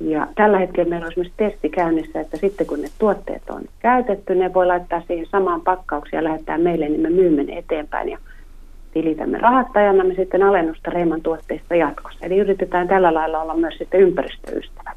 Ja tällä hetkellä meillä on esimerkiksi testi käynnissä, että sitten kun ne tuotteet on käytetty, ne voi laittaa siihen samaan pakkaukseen ja lähettää meille, niin me myymme ne eteenpäin ja tilitämme rahattajana me sitten alennusta Reiman tuotteista jatkossa. Eli yritetään tällä lailla olla myös sitten ympäristöystävä.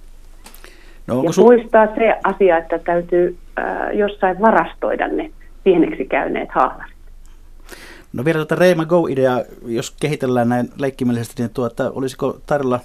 No, ja su- muistaa se asia, että täytyy äh, jossain varastoida ne pieneksi käyneet haalarit. No vielä tuota Reima Go-idea, jos kehitellään näin leikkimielisesti, niin tuota, olisiko tarjolla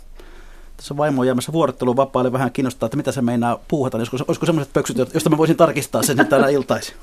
tässä vaimo on jäämässä vuorottelun vapaalle vähän kiinnostaa, että mitä se meinaa puuhata. Olisiko, olisiko sellaiset pöksyt, joista mä voisin tarkistaa sen nyt tänä iltaisin?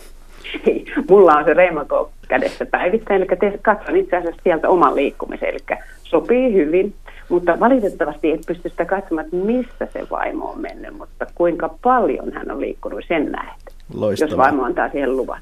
Mulla on se Reimako kädessä päivittäin, eli te katson itse asiassa sieltä oman liikkumisen, eli sopii hyvin, mutta valitettavasti et pysty sitä katsomaan, että missä se vaimo on mennyt, mutta kuinka paljon hän on liikkunut, sen näet, Loistavaa. jos vaimo antaa siihen luvan.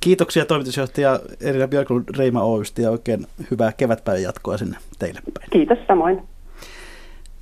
Kiitoksia toimitusjohtaja Erina Björklund Reima Oystä ja oikein hyvää kevätpäivän jatkoa sinne teille päin. Kiitos samoin.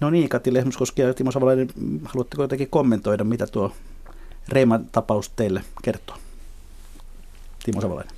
No niin, Kati Lehmuskoski ja Timo Savalainen, haluatteko jotenkin kommentoida, mitä tuo Reiman tapaus teille kertoo? Timo Savalainen.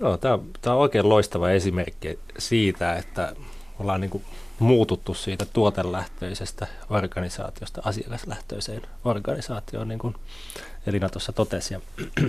Joo, tämä tämä on oikein loistava esimerkki siitä, että ollaan niin muututtu siitä tuotelähtöisestä organisaatiosta asiakaslähtöiseen organisaatioon, niin kuin Elina tuossa totesi. Ja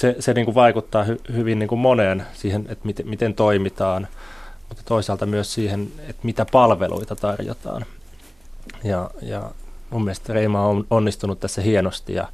se se niin kuin vaikuttaa hy, hyvin niin kuin moneen siihen, että miten, miten toimitaan, mutta toisaalta myös siihen, että mitä palveluita tarjotaan. Ja, ja mun mielestä Reima on onnistunut tässä hienosti ja,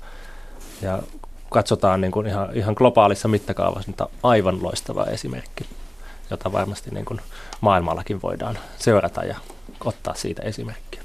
ja katsotaan niin kuin ihan, ihan globaalissa mittakaavassa niin aivan loistava esimerkki, jota varmasti niin kuin maailmallakin voidaan seurata ja ottaa siitä esimerkkiä.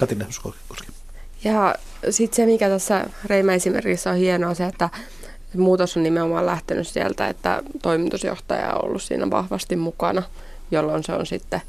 Katina Ja sitten se, mikä tässä Reima esimerkissä on hienoa, on se, että muutos on nimenomaan lähtenyt sieltä, että toimitusjohtaja on ollut siinä vahvasti mukana, jolloin se on sitten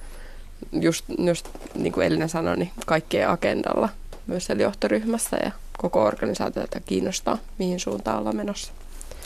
just, just niin kuin Elina sanoi, niin kaikkien agendalla myös siellä johtoryhmässä ja koko organisaatiota kiinnostaa, mihin suuntaan ollaan menossa.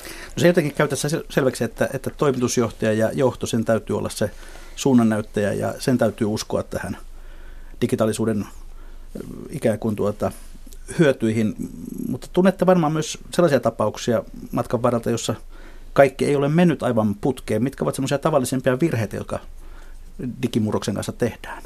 No se jotenkin käy tässä selväksi, että, että toimitusjohtaja ja johto, sen täytyy olla se suunnannäyttäjä ja sen täytyy uskoa tähän digitaalisuuden ikään kuin tuota, hyötyihin, mutta tunnette varmaan myös sellaisia tapauksia matkan varalta, jossa kaikki ei ole mennyt aivan putkeen. Mitkä ovat sellaisia tavallisempia virheitä, jotka digimurroksen kanssa tehdään?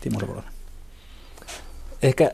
Timo Savolainen. Ehkä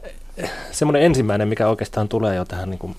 semmoinen ensimmäinen, mikä oikeastaan tulee jo tähän niin kuin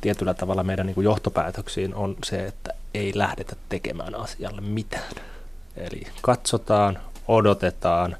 tietyllä tavalla meidän niin kuin johtopäätöksiin, on se, että ei lähdetä tekemään asialle mitään. Eli katsotaan, odotetaan,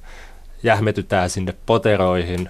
jähmetytään sinne poteroihin,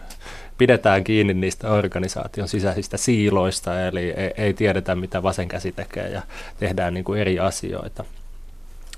pidetään kiinni niistä organisaation sisäisistä siiloista, eli ei, tiedetä, mitä vasen käsi tekee ja tehdään niin kuin eri asioita.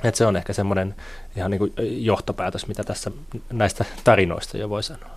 Et se on ehkä semmoinen ihan niin kuin johtopäätös, mitä tässä näistä tarinoista jo voi sanoa.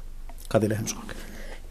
Kati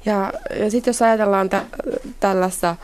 Ja, ja sitten jos ajatellaan tä, tällaista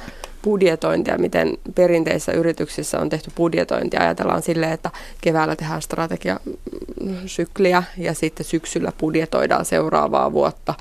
budjetointia, miten perinteisissä yrityksissä on tehty budjetointia. Ajatellaan silleen, että keväällä tehdään strategiasykliä ja sitten syksyllä budjetoidaan seuraavaa vuotta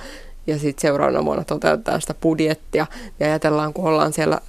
ja sitten seuraavana vuonna toteutetaan sitä budjettia. Ja ajatellaan, kun ollaan siellä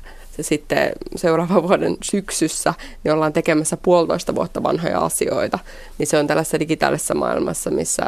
se sitten seuraavan vuoden syksyssä, niin ollaan tekemässä puolitoista vuotta vanhoja asioita. Niin se on tällaisessa digitaalisessa maailmassa, missä,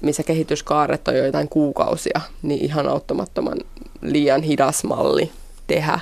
missä kehityskaaret on joitain kuukausia, niin ihan auttamattoman liian hidas malli tehdä.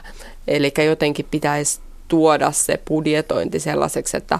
Eli jotenkin pitäisi tuoda se budjetointi sellaiseksi, että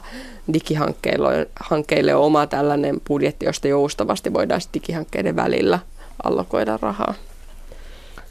digihankkeille on, hankkeille on oma tällainen budjetti, josta joustavasti voidaan digihankkeiden välillä allokoida rahaa.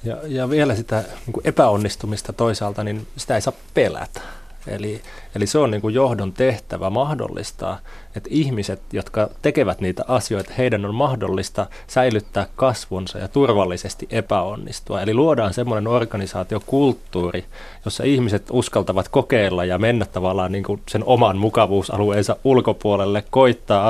Ja, ja vielä sitä niin epäonnistumista toisaalta, niin sitä ei saa pelätä. Eli, eli se on niin johdon tehtävä mahdollistaa, että ihmiset, jotka tekevät niitä asioita, heidän on mahdollista säilyttää kasvunsa ja turvallisesti epäonnistua. Eli luodaan semmoinen organisaatiokulttuuri, jossa ihmiset uskaltavat kokeilla ja mennä tavallaan niin kuin sen oman mukavuusalueensa ulkopuolelle, koittaa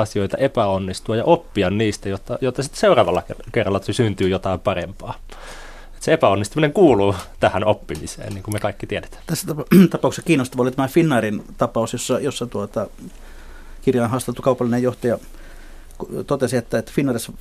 asioita, epäonnistua ja oppia niistä, jotta, jotta sitten seuraavalla kerralla syntyy jotain parempaa se epäonnistuminen kuuluu tähän oppimiseen, niin kuin me kaikki tiedetään. Tässä tapauksessa kiinnostava oli tämä Finnairin tapaus, jossa, jossa tuota, kirjaan haasteltu kaupallinen johtaja totesi, että, että Finnairissa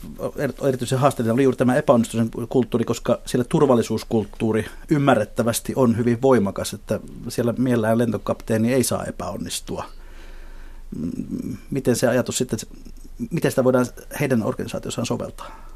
erityisen haasteellinen oli juuri tämä epäonnistumisen kulttuuri, koska siellä turvallisuuskulttuuri ymmärrettävästi on hyvin voimakas, että siellä mielellään lentokapteeni ei saa epäonnistua. Miten se ajatus sitten, miten sitä voidaan heidän organisaatiossaan soveltaa?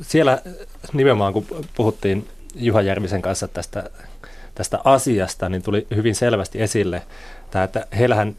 Siellä nimenomaan kun puhuttiin Juha Järvisen kanssa tästä, tästä asiasta, niin tuli hyvin selvästi esille, tämä, että heillähän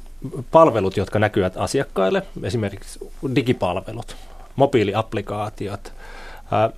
palvelut, jotka näkyvät asiakkaille, esimerkiksi digipalvelut, mobiiliaplikaatiot, ää,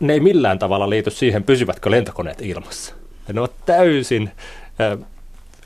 ne ei millään tavalla liity siihen, pysyvätkö lentokoneet ilmassa. Ne ovat täysin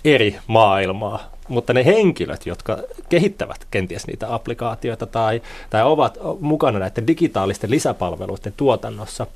eri maailmaa mutta ne henkilöt, jotka kehittävät kenties niitä applikaatioita tai, tai ovat mukana näiden digitaalisten lisäpalveluiden tuotannossa,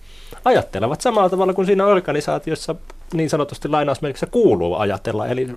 ajattelevat samalla tavalla kuin siinä organisaatiossa niin sanotusti lainausmerkissä kuuluu ajatella, eli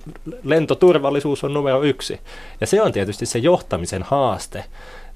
lentoturvallisuus on numero yksi. Ja se on tietysti se johtamisen haaste,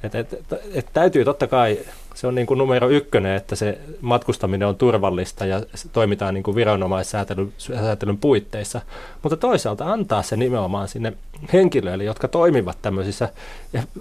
et, et, et, täytyy totta kai, se on niin kuin numero ykkönen, että se matkustaminen on turvallista ja toimitaan niin kuin viranomaissäätelyn puitteissa, mutta toisaalta antaa se nimenomaan sinne henkilöille, jotka toimivat tämmöisissä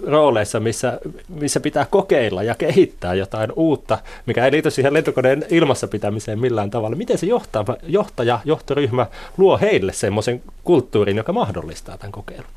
rooleissa, missä, missä pitää kokeilla ja kehittää jotain uutta, mikä ei liity siihen lentokoneen ilmassa pitämiseen millään tavalla. Miten se johtaja, johtaja johtoryhmä luo heille semmoisen kulttuurin, joka mahdollistaa tämän kokeilun?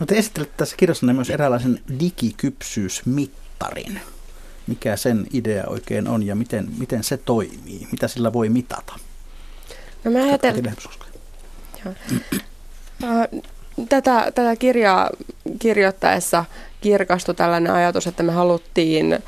No te esittelette tässä kirjassanne myös eräänlaisen digikypsyysmittarin. Mikä sen idea oikein on ja miten, miten se toimii? Mitä sillä voi mitata? No mä ajattelen... Tätä, tätä kirjaa kirjoittaessa kirkastui tällainen ajatus, että me haluttiin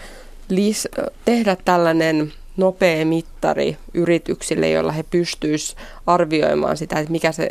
lis- tehdä tällainen nopea mittari yrityksille, jolla he pystyisivät arvioimaan sitä, että mikä se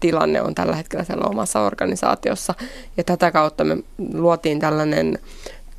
tilanne on tällä hetkellä siellä omassa organisaatiossa. Ja tätä kautta me luotiin tällainen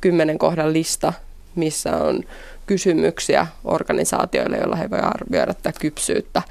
kymmenen kohdan lista, missä on kysymyksiä organisaatioille, joilla he voivat arvioida tätä kypsyyttä.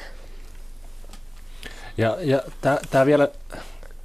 Ja, ja tämä vielä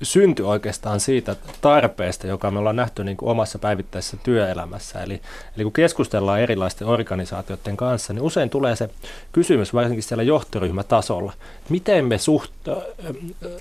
syntyi oikeastaan siitä tarpeesta, joka me ollaan nähty niin kuin omassa päivittäisessä työelämässä. Eli, eli kun keskustellaan erilaisten organisaatioiden kanssa, niin usein tulee se kysymys, varsinkin siellä johtoryhmätasolla, miten me suht, äh,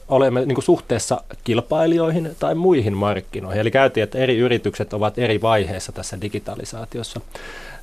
olemme niin kuin suhteessa kilpailijoihin tai muihin markkinoihin. Eli käytiin, että eri yritykset ovat eri vaiheessa tässä digitalisaatiossa.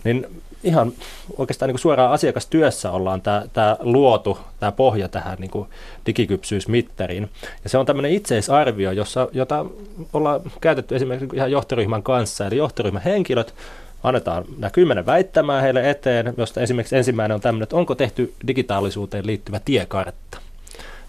Niin ihan oikeastaan niin kuin suoraan asiakastyössä ollaan tämä, tämä luotu, tämä pohja tähän niin kuin digikypsyysmittariin. Ja se on tämmöinen itseisarvio, jossa, jota ollaan käytetty esimerkiksi ihan johtoryhmän kanssa. Eli johtoryhmän henkilöt annetaan nämä kymmenen väittämää heille eteen, josta esimerkiksi ensimmäinen on tämmöinen, että onko tehty digitaalisuuteen liittyvä tiekartta.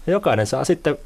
Ja jokainen saa sitten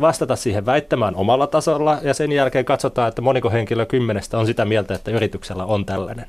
vastata siihen väittämään omalla tasolla ja sen jälkeen katsotaan, että moniko henkilö kymmenestä on sitä mieltä, että yrityksellä on tällainen.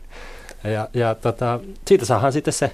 Ja, ja tota, siitä saadaan sitten se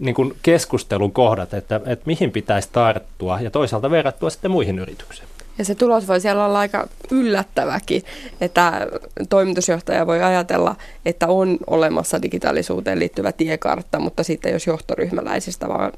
niin kuin keskustelun kohdat, että, että mihin pitäisi tarttua ja toisaalta verrattua sitten muihin yrityksiin. Ja se tulos voi siellä olla aika yllättäväkin, että toimitusjohtaja voi ajatella, että on olemassa digitaalisuuteen liittyvä tiekartta, mutta sitten jos johtoryhmäläisistä vaan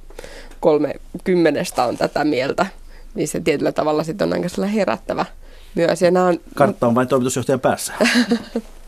kolme kymmenestä on tätä mieltä, niin se tietyllä tavalla sitten on aika herättävä myös. Ja on, Kartta on vain toimitusjohtajan päässä.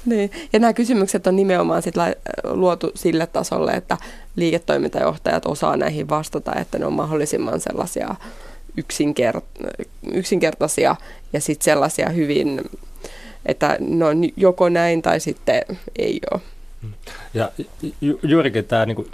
Niin. Ja nämä kysymykset on nimenomaan sit luotu sille tasolle, että liiketoimintajohtajat osaa näihin vastata, että ne on mahdollisimman sellaisia yksinkert- yksinkertaisia ja sitten sellaisia hyvin, että ne on joko näin tai sitten ei ole. Ja ju- juurikin tämä niin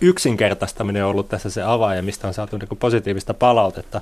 yksinkertaistaminen on ollut tässä se avain, mistä on saatu niin positiivista palautetta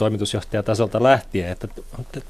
toimitusjohtajatasolta lähtien, että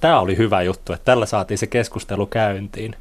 tämä oli hyvä juttu, että tällä saatiin se keskustelu käyntiin.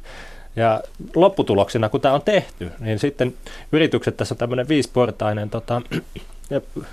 Ja lopputuloksena, kun tämä on tehty, niin sitten yritykset, tässä on tämmöinen viisiportainen tota,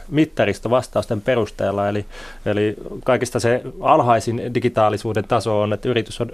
mittaristo vastausten perusteella, eli, eli kaikista se alhaisin digitaalisuuden taso on, että yritys on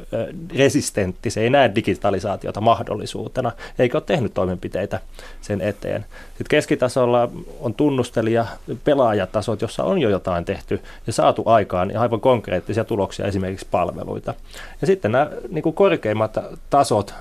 resistentti, se ei näe digitalisaatiota mahdollisuutena, eikä ole tehnyt toimenpiteitä sen eteen. Sitten keskitasolla on tunnustelija pelaajatasot, jossa on jo jotain tehty ja saatu aikaan aivan konkreettisia tuloksia, esimerkiksi palveluita. Ja sitten nämä niin kuin korkeimmat tasot,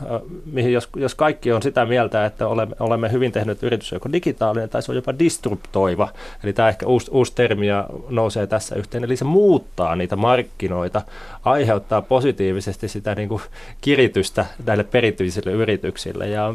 mihin jos, jos kaikki on sitä mieltä, että olemme, olemme hyvin tehnyt yritys joko digitaalinen tai se on jopa disruptoi innovoiva. Eli tämä ehkä uusi, uusi termi nousee tässä yhteen. Eli se muuttaa niitä markkinoita, aiheuttaa positiivisesti sitä niin kuin kiritystä näille perinteisille yrityksille. Ja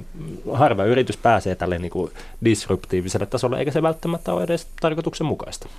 harva yritys pääsee tälle niin kuin disruptiiviselle tasolle, eikä se välttämättä ole edes tarkoituksenmukaista.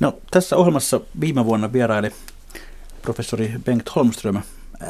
No, tässä ohjelmassa viime vuonna vieraili professori Bengt Holmström,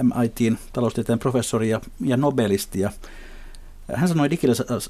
MITin taloustieteen professori ja, ja nobelisti. Ja hän sanoi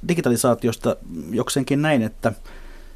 digitalisaatiosta jokseenkin näin, että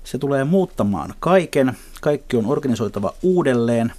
se tulee muuttamaan kaiken, kaikki on organisoitava uudelleen,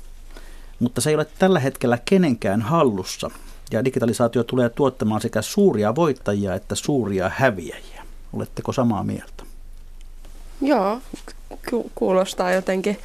mutta se ei ole tällä hetkellä kenenkään hallussa. Ja digitalisaatio tulee tuottamaan sekä suuria voittajia että suuria häviäjiä. Oletteko samaa mieltä? Joo, ku- kuulostaa jotenkin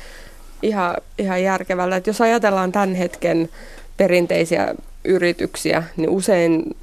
ihan, ihan järkevältä. Että jos ajatellaan tämän hetken perinteisiä yrityksiä, niin usein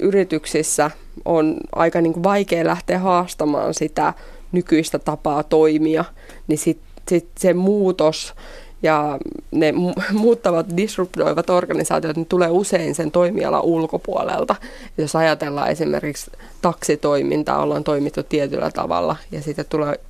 yrityksissä on aika niin kuin vaikea lähteä haastamaan sitä nykyistä tapaa toimia, niin sitten sit se muutos ja ne muuttavat, disruptoivat organisaatiot ne tulee usein sen toimialan ulkopuolelta. Jos ajatellaan esimerkiksi taksitoimintaa, ollaan toimittu tietyllä tavalla ja sitten tulee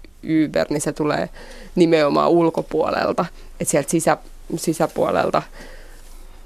Uber, niin se tulee nimenomaan ulkopuolelta. Että sieltä sisä, sisäpuolelta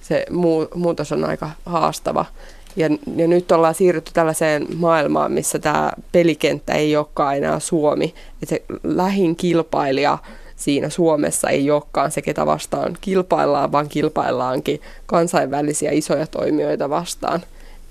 se muutos on aika haastava. Ja, ja nyt ollaan siirrytty tällaiseen maailmaan, missä tämä pelikenttä ei olekaan enää Suomi. Että se lähin kilpailija siinä Suomessa ei olekaan se, ketä vastaan kilpaillaan, vaan kilpaillaankin kansainvälisiä isoja toimijoita vastaan.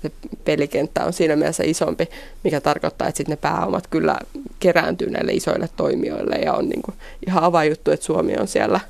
Se pelikenttä on siinä mielessä isompi, mikä tarkoittaa, että sitten ne pääomat kyllä kerääntyy näille isoille toimijoille ja on niin kuin ihan avajuttu, että Suomi on siellä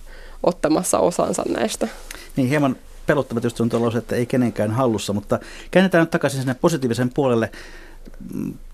ottamassa osansa näistä. Niin hieman pelottavat just on tuolla että ei kenenkään hallussa, mutta käännetään nyt takaisin sinne positiivisen puolelle.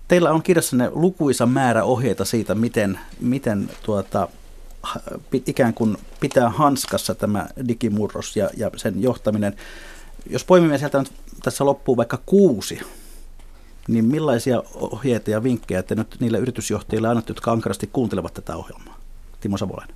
Teillä on kirjassanne lukuisa määrä ohjeita siitä, miten, miten tuota, ikään kuin pitää hanskassa tämä digimurros ja, ja sen johtaminen. Jos poimimme sieltä nyt tässä loppuu vaikka kuusi, niin millaisia ohjeita ja vinkkejä te nyt niille yritysjohtajille annatte, jotka ankarasti kuuntelevat tätä ohjelmaa? Timo Savolainen.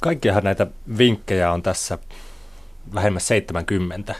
Kaikkiahan näitä vinkkejä on tässä lähemmäs 70,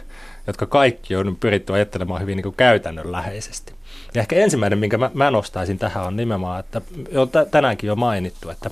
jotka kaikki on pyritty ajattelemaan hyvin niin kuin käytännönläheisesti. Ja ehkä ensimmäinen, minkä mä, mä nostaisin tähän, on nimenomaan, että on tänäänkin jo mainittu, että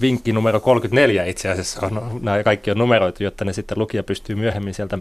vinkki numero 34 itse asiassa on, nämä kaikki on numeroitu, jotta ne sitten lukija pystyy myöhemmin sieltä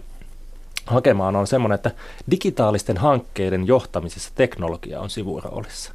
hakemaan, on semmoinen, että digitaalisten hankkeiden johtamisessa teknologia on sivuroolissa.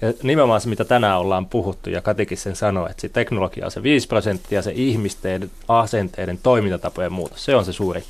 Ja nimenomaan se, mitä tänään ollaan puhuttu, ja Katikin sen sanoi, että se teknologia on se 5 prosenttia, se ihmisten, asenteiden, toimintatapojen muutos. Se on se suuri,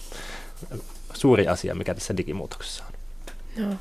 suuri asia, mikä tässä digimuutoksessa on. No.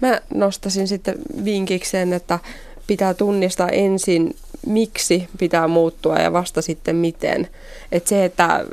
Mä nostasin sitten vinkiksi sen, että pitää tunnistaa ensin, miksi pitää muuttua ja vasta sitten miten. Että se, että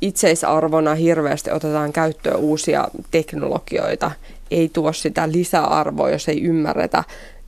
itseisarvona hirveästi otetaan käyttöön uusia teknologioita, ei tuo sitä lisäarvoa, jos ei ymmärretä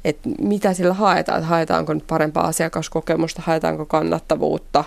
että mitä sillä haetaan, että haetaanko nyt parempaa asiakaskokemusta, haetaanko kannattavuutta,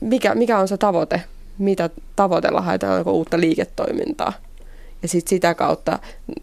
mikä, mikä on se tavoite, mitä tavoitella haetaanko uutta liiketoimintaa. Ja sitten sitä kautta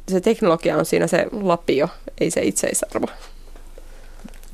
se teknologia on siinä se lapio, ei se itseisarvo.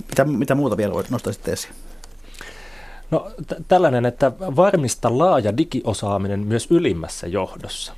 Mitä, mitä muuta vielä voit nostaa sitten esiin? No t- tällainen, että varmista laaja digiosaaminen myös ylimmässä johdossa.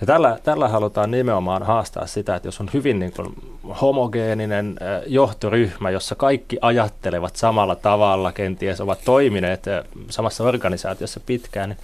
Ja tällä, tällä halutaan nimenomaan haastaa sitä, että jos on hyvin niin kuin homogeeninen johtoryhmä, jossa kaikki ajattelevat samalla tavalla, kenties ovat toimineet samassa organisaatiossa pitkään, niin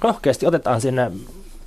rohkeasti otetaan sinne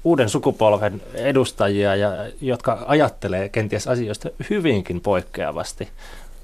uuden sukupolven edustajia, ja, jotka ajattelee kenties asioista hyvinkin poikkeavasti.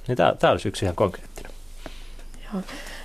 Niin tämä olisi yksi ihan konkreettinen. Joo.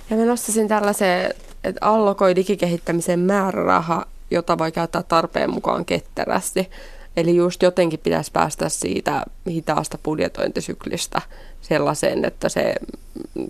Ja mä nostaisin tällaisen, että allokoi digikehittämisen määräraha, jota voi käyttää tarpeen mukaan ketterästi. Eli just jotenkin pitäisi päästä siitä hitaasta budjetointisyklistä sellaiseen, että se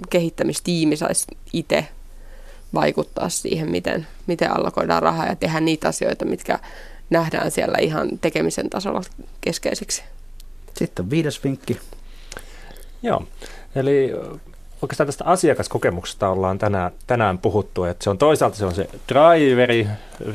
kehittämistiimi saisi itse vaikuttaa siihen, miten, miten allokoidaan rahaa ja tehdä niitä asioita, mitkä nähdään siellä ihan tekemisen tasolla keskeisiksi. Sitten viides vinkki. Joo, eli oikeastaan tästä asiakaskokemuksesta ollaan tänään, tänään puhuttu, että se on toisaalta se on se driveri,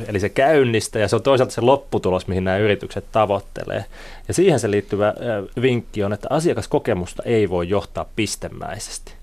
eli se käynnistä, ja se on toisaalta se lopputulos, mihin nämä yritykset tavoittelee. Ja siihen se liittyvä vinkki on, että asiakaskokemusta ei voi johtaa pistemäisesti.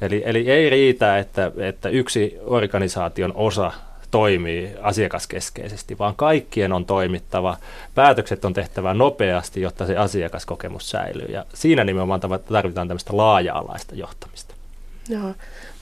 Eli, eli ei riitä, että, että yksi organisaation osa toimii asiakaskeskeisesti, vaan kaikkien on toimittava. Päätökset on tehtävä nopeasti, jotta se asiakaskokemus säilyy. Ja siinä nimenomaan tarvitaan tämmöistä laaja-alaista johtamista. Joo.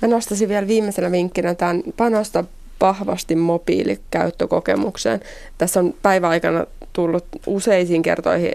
Mä nostaisin vielä viimeisenä vinkkinä tämän panosta vahvasti mobiilikäyttökokemukseen. Tässä on päiväaikana tullut useisiin kertoihin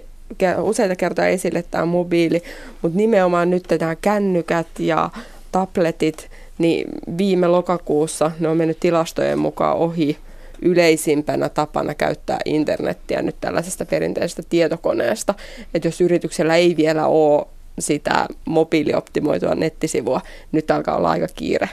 useita kertoja esille tämä mobiili, mutta nimenomaan nyt tämä kännykät ja tabletit, niin viime lokakuussa ne on mennyt tilastojen mukaan ohi yleisimpänä tapana käyttää internettiä nyt tällaisesta perinteisestä tietokoneesta. Että jos yrityksellä ei vielä ole sitä mobiilioptimoitua nettisivua, nyt alkaa olla aika kiire.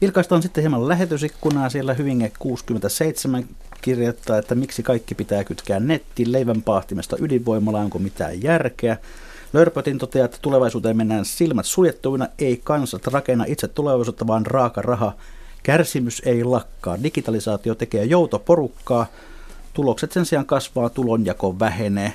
Vilkaistaan sitten hieman lähetysikkunaa. Siellä Hyvinge 67 kirjoittaa, että miksi kaikki pitää kytkeä nettiin, leivän pahtimesta ydinvoimalla, onko mitään järkeä. Lörpötin toteaa, että tulevaisuuteen mennään silmät suljettuina, ei kansat rakenna itse tulevaisuutta, vaan raaka raha. Kärsimys ei lakkaa. Digitalisaatio tekee joutoporukkaa. Tulokset sen sijaan kasvaa, tulonjako vähenee.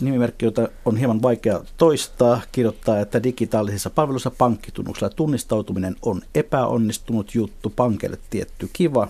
Nimimerkki, jota on hieman vaikea toistaa, kirjoittaa, että digitaalisissa palveluissa pankkitunnuksella tunnistautuminen on epäonnistunut juttu, pankeille tietty kiva.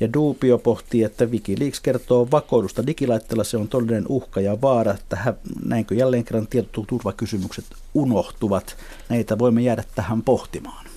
Ja Duupio pohtii, että Wikileaks kertoo vakoilusta digilaitteella, se on todellinen uhka ja vaara. Tähän, näinkö jälleen kerran tietoturvakysymykset unohtuvat. Näitä voimme jäädä tähän pohtimaan.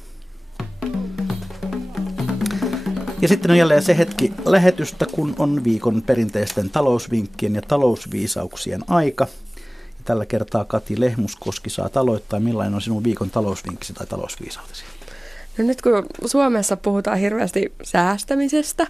Ja sitten on jälleen se hetki lähetystä, kun on viikon perinteisten talousvinkkien ja talousviisauksien aika. Ja tällä kertaa Kati Lehmuskoski saa taloittaa, millainen on sinun viikon talousvinkkisi tai talousviisautesi. No nyt kun Suomessa puhutaan hirveästi säästämisestä,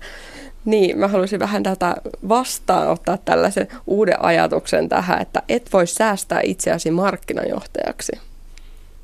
niin mä haluaisin vähän tätä vastaanottaa tällaisen uuden ajatuksen tähän, että et voi säästää itseäsi markkinajohtajaksi.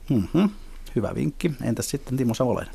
Mm-hmm. Hyvä vinkki. Entäs sitten Timo Savolainen?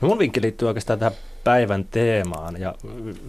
No mun vinkki liittyy oikeastaan tähän päivän teemaan ja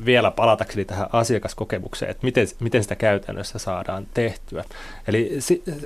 vielä palatakseni tähän asiakaskokemukseen, että miten, miten sitä käytännössä saadaan tehtyä. Eli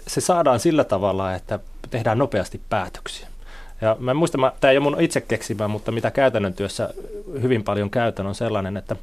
se saadaan sillä tavalla, että tehdään nopeasti päätöksiä. Ja mä en muista, mä, tämä ei ole mun itse keksimä, mutta mitä käytännön työssä hyvin paljon käytän on sellainen, että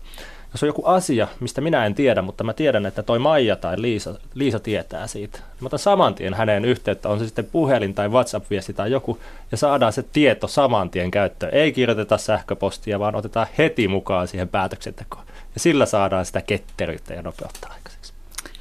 jos on joku asia, mistä minä en tiedä, mutta mä tiedän, että toi Maija tai Liisa, Liisa tietää siitä. Mä otan saman tien häneen yhteyttä, on se sitten puhelin tai WhatsApp-viesti tai joku, ja saadaan se tieto saman tien käyttöön. Ei kirjoiteta sähköpostia, vaan otetaan heti mukaan siihen päätöksentekoon. Ja sillä saadaan sitä ketteryyttä ja nopeutta aikaiseksi.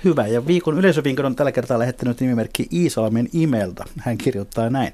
Hyvä, ja viikon yleisövinkon on tällä kertaa lähettänyt nimimerkki Iisalmen imeltä. Hän kirjoittaa näin.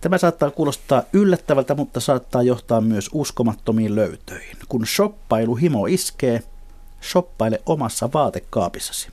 Tämä saattaa kuulostaa yllättävältä, mutta saattaa johtaa myös uskomattomiin löytöihin. Kun shoppailu himo iskee, shoppaile omassa vaatekaapissasi.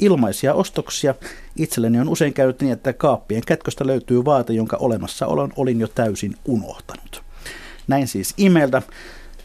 Ilmaisia ostoksia. Itselleni on usein käynyt niin, että kaappien kätköstä löytyy vaate, jonka olemassaolon olin jo täysin unohtanut. Näin siis imeltä.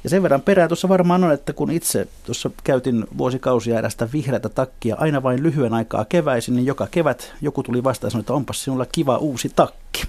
Ja sen verran perää tuossa varmaan on, että kun itse tuossa käytin vuosikausia erästä vihreätä takkia aina vain lyhyen aikaa keväisin, niin joka kevät joku tuli vastaan ja sanoi, että onpas sinulla kiva uusi takki.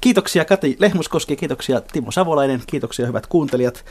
Kiitoksia Kati Lehmuskoski, kiitoksia Timo Savolainen, kiitoksia hyvät kuuntelijat.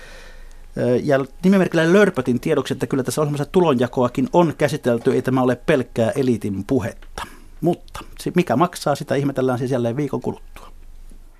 Ja nimimerkillä Lörpötin tiedoksi, että kyllä tässä olemassa tulonjakoakin on käsitelty, ei tämä ole pelkkää eliitin puhetta. Mutta mikä maksaa, sitä ihmetellään siis jälleen viikon kuluttua.